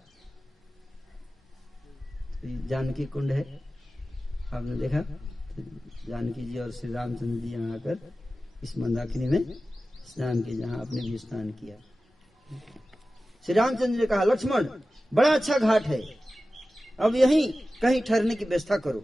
जानकी कुंड है, आपने देखा? जानकी जी और श्री रामचंद्र जी यहाँ आकर इस मंदाकिनी में स्नान किया जहाँ आपने भी स्नान किया। श्री रामचंद्र ने कहा लक्ष्मण बड़ा अच्छा घाट है। अब यहीं कहीं ठहरने की व्यवस्था करो।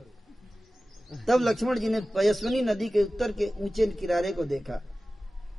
तब लक्ष्मण जी ने पयस्वनी नदी के उत्तर के ऊँचे किनारे को देखा।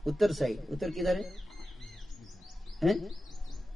उत्तर साइड उत्तर किधर है, है?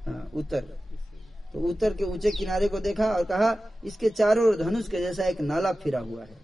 हाँ, उत्तर। तो उत्तर के ऊँचे किनारे को देखा और कहा इसके चारों ओर धनुष के जैसा एक नाला फिरा हुआ है,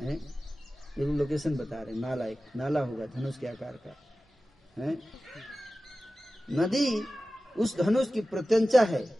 है? लोकेशन बता रहे नाला एक नाला होगा धनुष के आकार का। है? नदी उस धनुष की प्रत्यंचा है।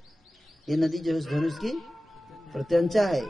ये नदी जो है उस धनुष की प्रत्यंचा है।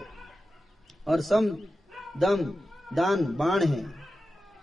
और सम, दम, दान, बाण है।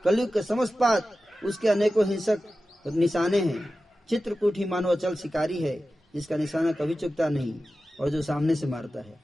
कलयुग के समस्त पात उसके अनेकों हिंसक निशाने हैं। चित्रकूट ही मानो अचल शिकारी है, जिसका निशाना कभी चुकता नहीं और जो सामने से मारता है।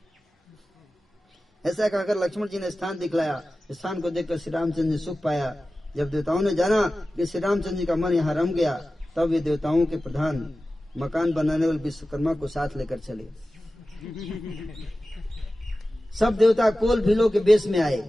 ऐसा कहकर लक्ष्मण जी ने स्थान दिखलाया। स्थान को देखकर श्री रामचंद्र ने सुख पाया। जब देवताओं ने जाना कि श्री रामचंद्र जी का मन यहाँ रम गया तब वे देवताओं के प्रधान मकान बनाने वाले विश्वकर्मा को साथ लेकर चले। सब देवता कोल भीलों के बेस में आए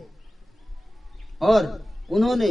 और उन्होंने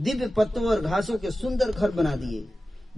दिव्य पत्तों और घासों के सुंदर घर बना दिए।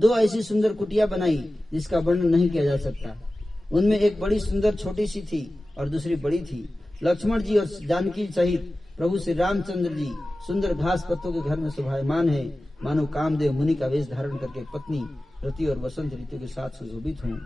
दो ऐसी सुंदर कुटिया बनाई जिसका वर्णन नहीं किया जा सकता। उनमें एक बड़ी सुंदर छोटी सी थी और दूसरी बड़ी थी। लक्ष्मण जी और जानकी सहित प्रभु श्री रामचंद्र जी सुंदर घास पत्तों के घर में शोभायमान है। मानो कामदेव मुनि का वेश धारण करके पत्नी, रति और वसंत ऋतु के साथ सुशोभित हूँ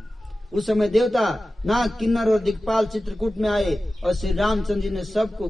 उस समय देवता नाग, किन्नर और दिक्पाल चित्रकूट में आए और श्री रामचंद्र जी ने सबको,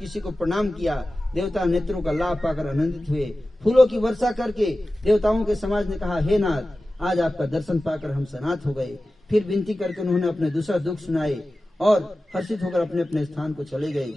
किसी को प्रणाम किया। देवता नेत्रों का लाभ पाकर आनंदित हुए। फूलों की वर्षा करके देवताओं के समाज ने कहा, हे नाथ आज आपका दर्शन पाकर हम सनात हो गए। फिर विनती करके उन्होंने अपने दूसरा दुख सुनाए और हर्षित होकर अपने अपने स्थान को चले गए।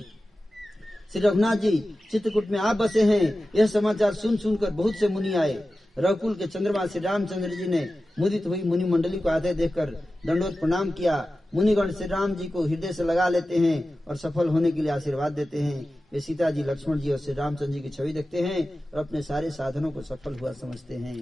श्री रघुनाथ जी चित्रकूट में आप बसे हैं। यह समाचार सुन सुनकर बहुत से मुनि आए। रघुकुल के चंद्रमा श्री रामचंद्र जी ने मुदित हुई मुनि मंडली को आते देखकर दंडोत प्रणाम किया। मुनिगण श्री राम जी को हृदय से लगा लेते हैं और सफल होने के लिए आशीर्वाद देते हैं। वे सीता जी लक्ष्मण जी और श्री रामचंद्र जी की छवि देखते हैं और अपने सारे साधनों को सफल हुआ समझते हैं।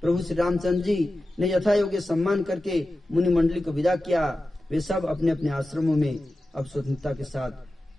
प्रभु श्री रामचंद्र जी ने यथा योग्य सम्मान करके मुनि मंडली को विदा किया। वे सब अपने अपने आश्रमों में अब स्वतंत्रता के साथ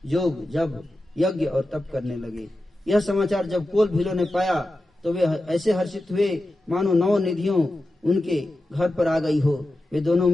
योग जब यज्ञ और तप करने लगे। यह समाचार जब कोल भीलो ने पाया तो वे ऐसे हर्षित हुए, मानो नौ निधियों उनके घर पर आ गई हो। वे दोनों,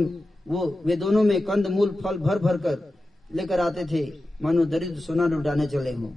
वो, वे दोनों में कंद मूल फल भर भर कर लेकर आते थे, मानो दरिद्र सोना लुटाने चले हों।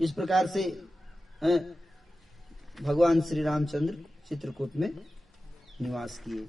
इस प्रकार से भगवान श्री रामचंद्र चित्रकूट में निवास किए।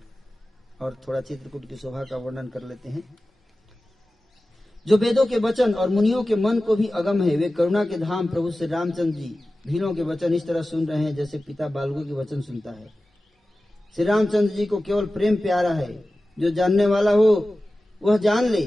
और थोड़ा चित्रकूट की शोभा का वर्णन कर लेते हैं। जो वेदों के वचन और मुनियों के मन को भी अगम है, वे करुणा के धाम प्रभु श्री रामचंद्र जी भीलों के वचन इस तरह सुन रहे हैं जैसे पिता बालकों के वचन सुनता है। श्री रामचंद्र जी को केवल प्रेम प्यारा है, जो जानने वाला हो, वह जान ले।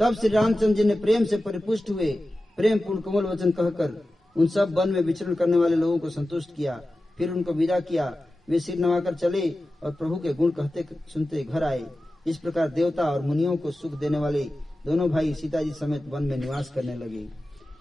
तब श्री रामचंद्र जी ने प्रेम से परिपुष्ट हुए प्रेम पूर्ण कमल वचन कहकर उन सब वन में विचरण करने वाले लोगों को संतुष्ट किया, फिर उनको विदा किया। वे सिर नवाकर चले और प्रभु के गुण कहते सुनते घर आए। इस प्रकार देवता और मुनियों को सुख देने वाले दोनों भाई सीता जी समेत वन में निवास करने लगे।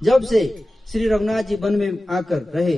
जब से श्री रघुनाथ जी वन में आकर रहे,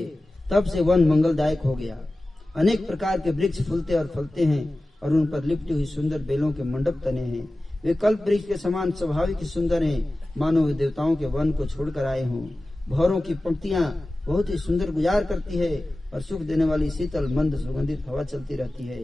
तब से वन मंगलदायक हो गया। अनेक प्रकार के वृक्ष फूलते और फलते हैं और उन पर लिपटी हुई सुंदर बेलों के मंडप तने हैं। वे कल्प वृक्ष के समान स्वाभाविक सुंदर हैं। मानो वे देवताओं के वन को छोड़कर आए हों। भौरों की पंक्तियाँ बहुत ही सुंदर गुजार करती है और सुख देने वाली शीतल, मंद, सुगंधित हवा चलती रहती है।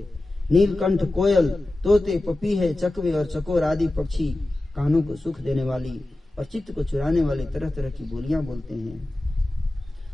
नीलकंठ, कोयल, तोते, पपी है, चकवे और चकोर आदि पक्षी कानों को सुख देने वाली और चित्त को चुराने वाली तरह तरह की बोलियाँ बोलते हैं।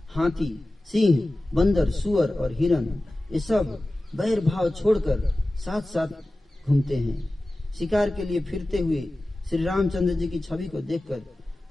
हाथी, सिंह, बंदर, सुअर और हिरन, ये सब बैर भाव छोड़कर साथ साथ घूमते हैं। शिकार के लिए फिरते हुए श्री रामचंद्र जी की छवि को देखकर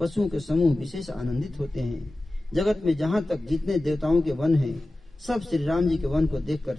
पशुओं के समूह विशेष आनंदित होते हैं। जगत में जहाँ तक जितने देवताओं के वन हैं, सब श्री राम जी के वन को देखकर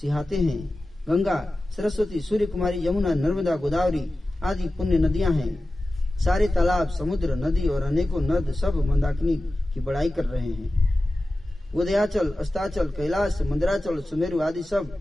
सिहाते हैं। गंगा, सरस्वती सूर्य कुमारी यमुना, नर्मदा, गोदावरी आदि पुण्य नदियाँ हैं। सारे तालाब, समुद्र, नदी और अनेकों नद सब मंदाकिनी की बड़ाई कर रहे हैं। उदयाचल, अस्ताचल, कैलाश, मंदराचल, सुमेरु आदि सब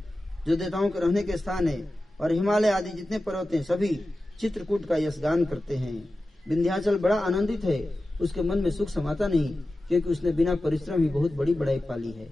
जो देवताओं के रहने के स्थान है और हिमालय आदि जितने पर्वत हैं, सभी चित्रकूट का यशगान करते हैं। विंध्याचल बड़ा आनंदित है। उसके मन में सुख समाता नहीं, क्योंकि उसने बिना परिश्रम ही बहुत बड़ी बड़ाई पाली है।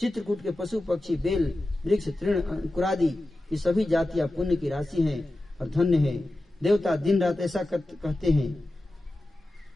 चित्रकूट के पशु पक्षी, बेल, वृक्ष, तृण, अंकुरादि की सभी जातियाँ पुण्य की राशि हैं। और धन्य है। देवता दिन रात ऐसा कहते हैं।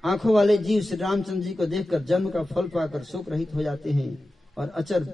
आँखों वाले जीव श्री रामचंद्र जी को देखकर जन्म का फल पाकर शोक रहित हो जाते हैं और अचर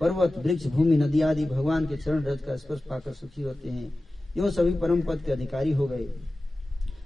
पर्वत, वृक्ष, भूमि, नदी आदि भगवान के चरण रज का स्पर्श पाकर सुखी होते हैं। यो सभी परम पद के अधिकारी हो गए।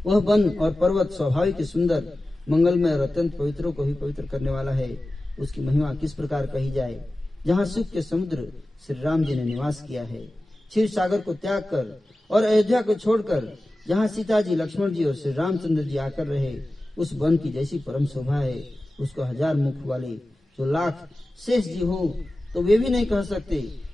वह वन और पर्वत स्वाभाविक सुंदर, मंगलमय और अत्यंत पवित्रों को भी पवित्र करने वाला है। उसकी महिमा किस प्रकार कही जाए? जहाँ सुख के समुद्र श्री राम जी ने निवास किया है क्षीर सागर को त्याग कर और अयोध्या को छोड़कर जहाँ सीता जी लक्ष्मण जी और श्री रामचंद्र जी आकर रहे। उस वन की जैसी परम शोभा है। उसको हज़ार मुख वाले जो लाख शेष जी हो तो वे भी नहीं कह सकते।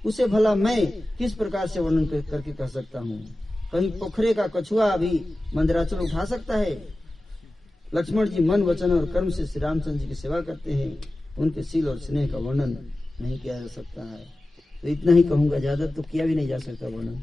उसे भला मैं किस प्रकार से वर्णन करके कह सकता हूँ? कहीं पोखरे का कछुआ भी मंदिराचल उठा सकता है? लक्ष्मण जी मन, वचन और कर्म से श्री रामचंद्र जी की सेवा करते हैं। उनके सील और स्नेह का वर्णन नहीं किया जा सकता है। तो इतना ही कहूँगा, ज़्यादा तो किया भी नहीं जा सकता वर्णन।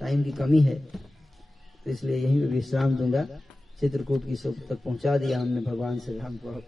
टाइम की कमी है। तो इसलिए यहीं विश्राम दूँगा। चित्रकूट की सब तक पहुँचा दिया हमने भगवान से। को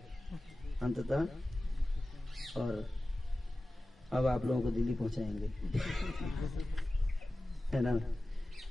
अंततः और अब आप लोगों को दिल्ली पहुंचाएँगे। है ना?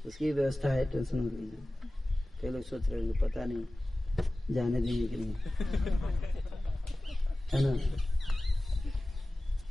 उसकी व्यवस्था है टेंशन मत लीजिए। कई लोग सोच रहे पता नहीं, जाने देंगे कि नहीं। है ना?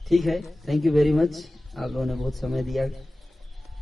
ठीक है। थैंक यू वेरी मच आप लोगों ने बहुत समय दिया।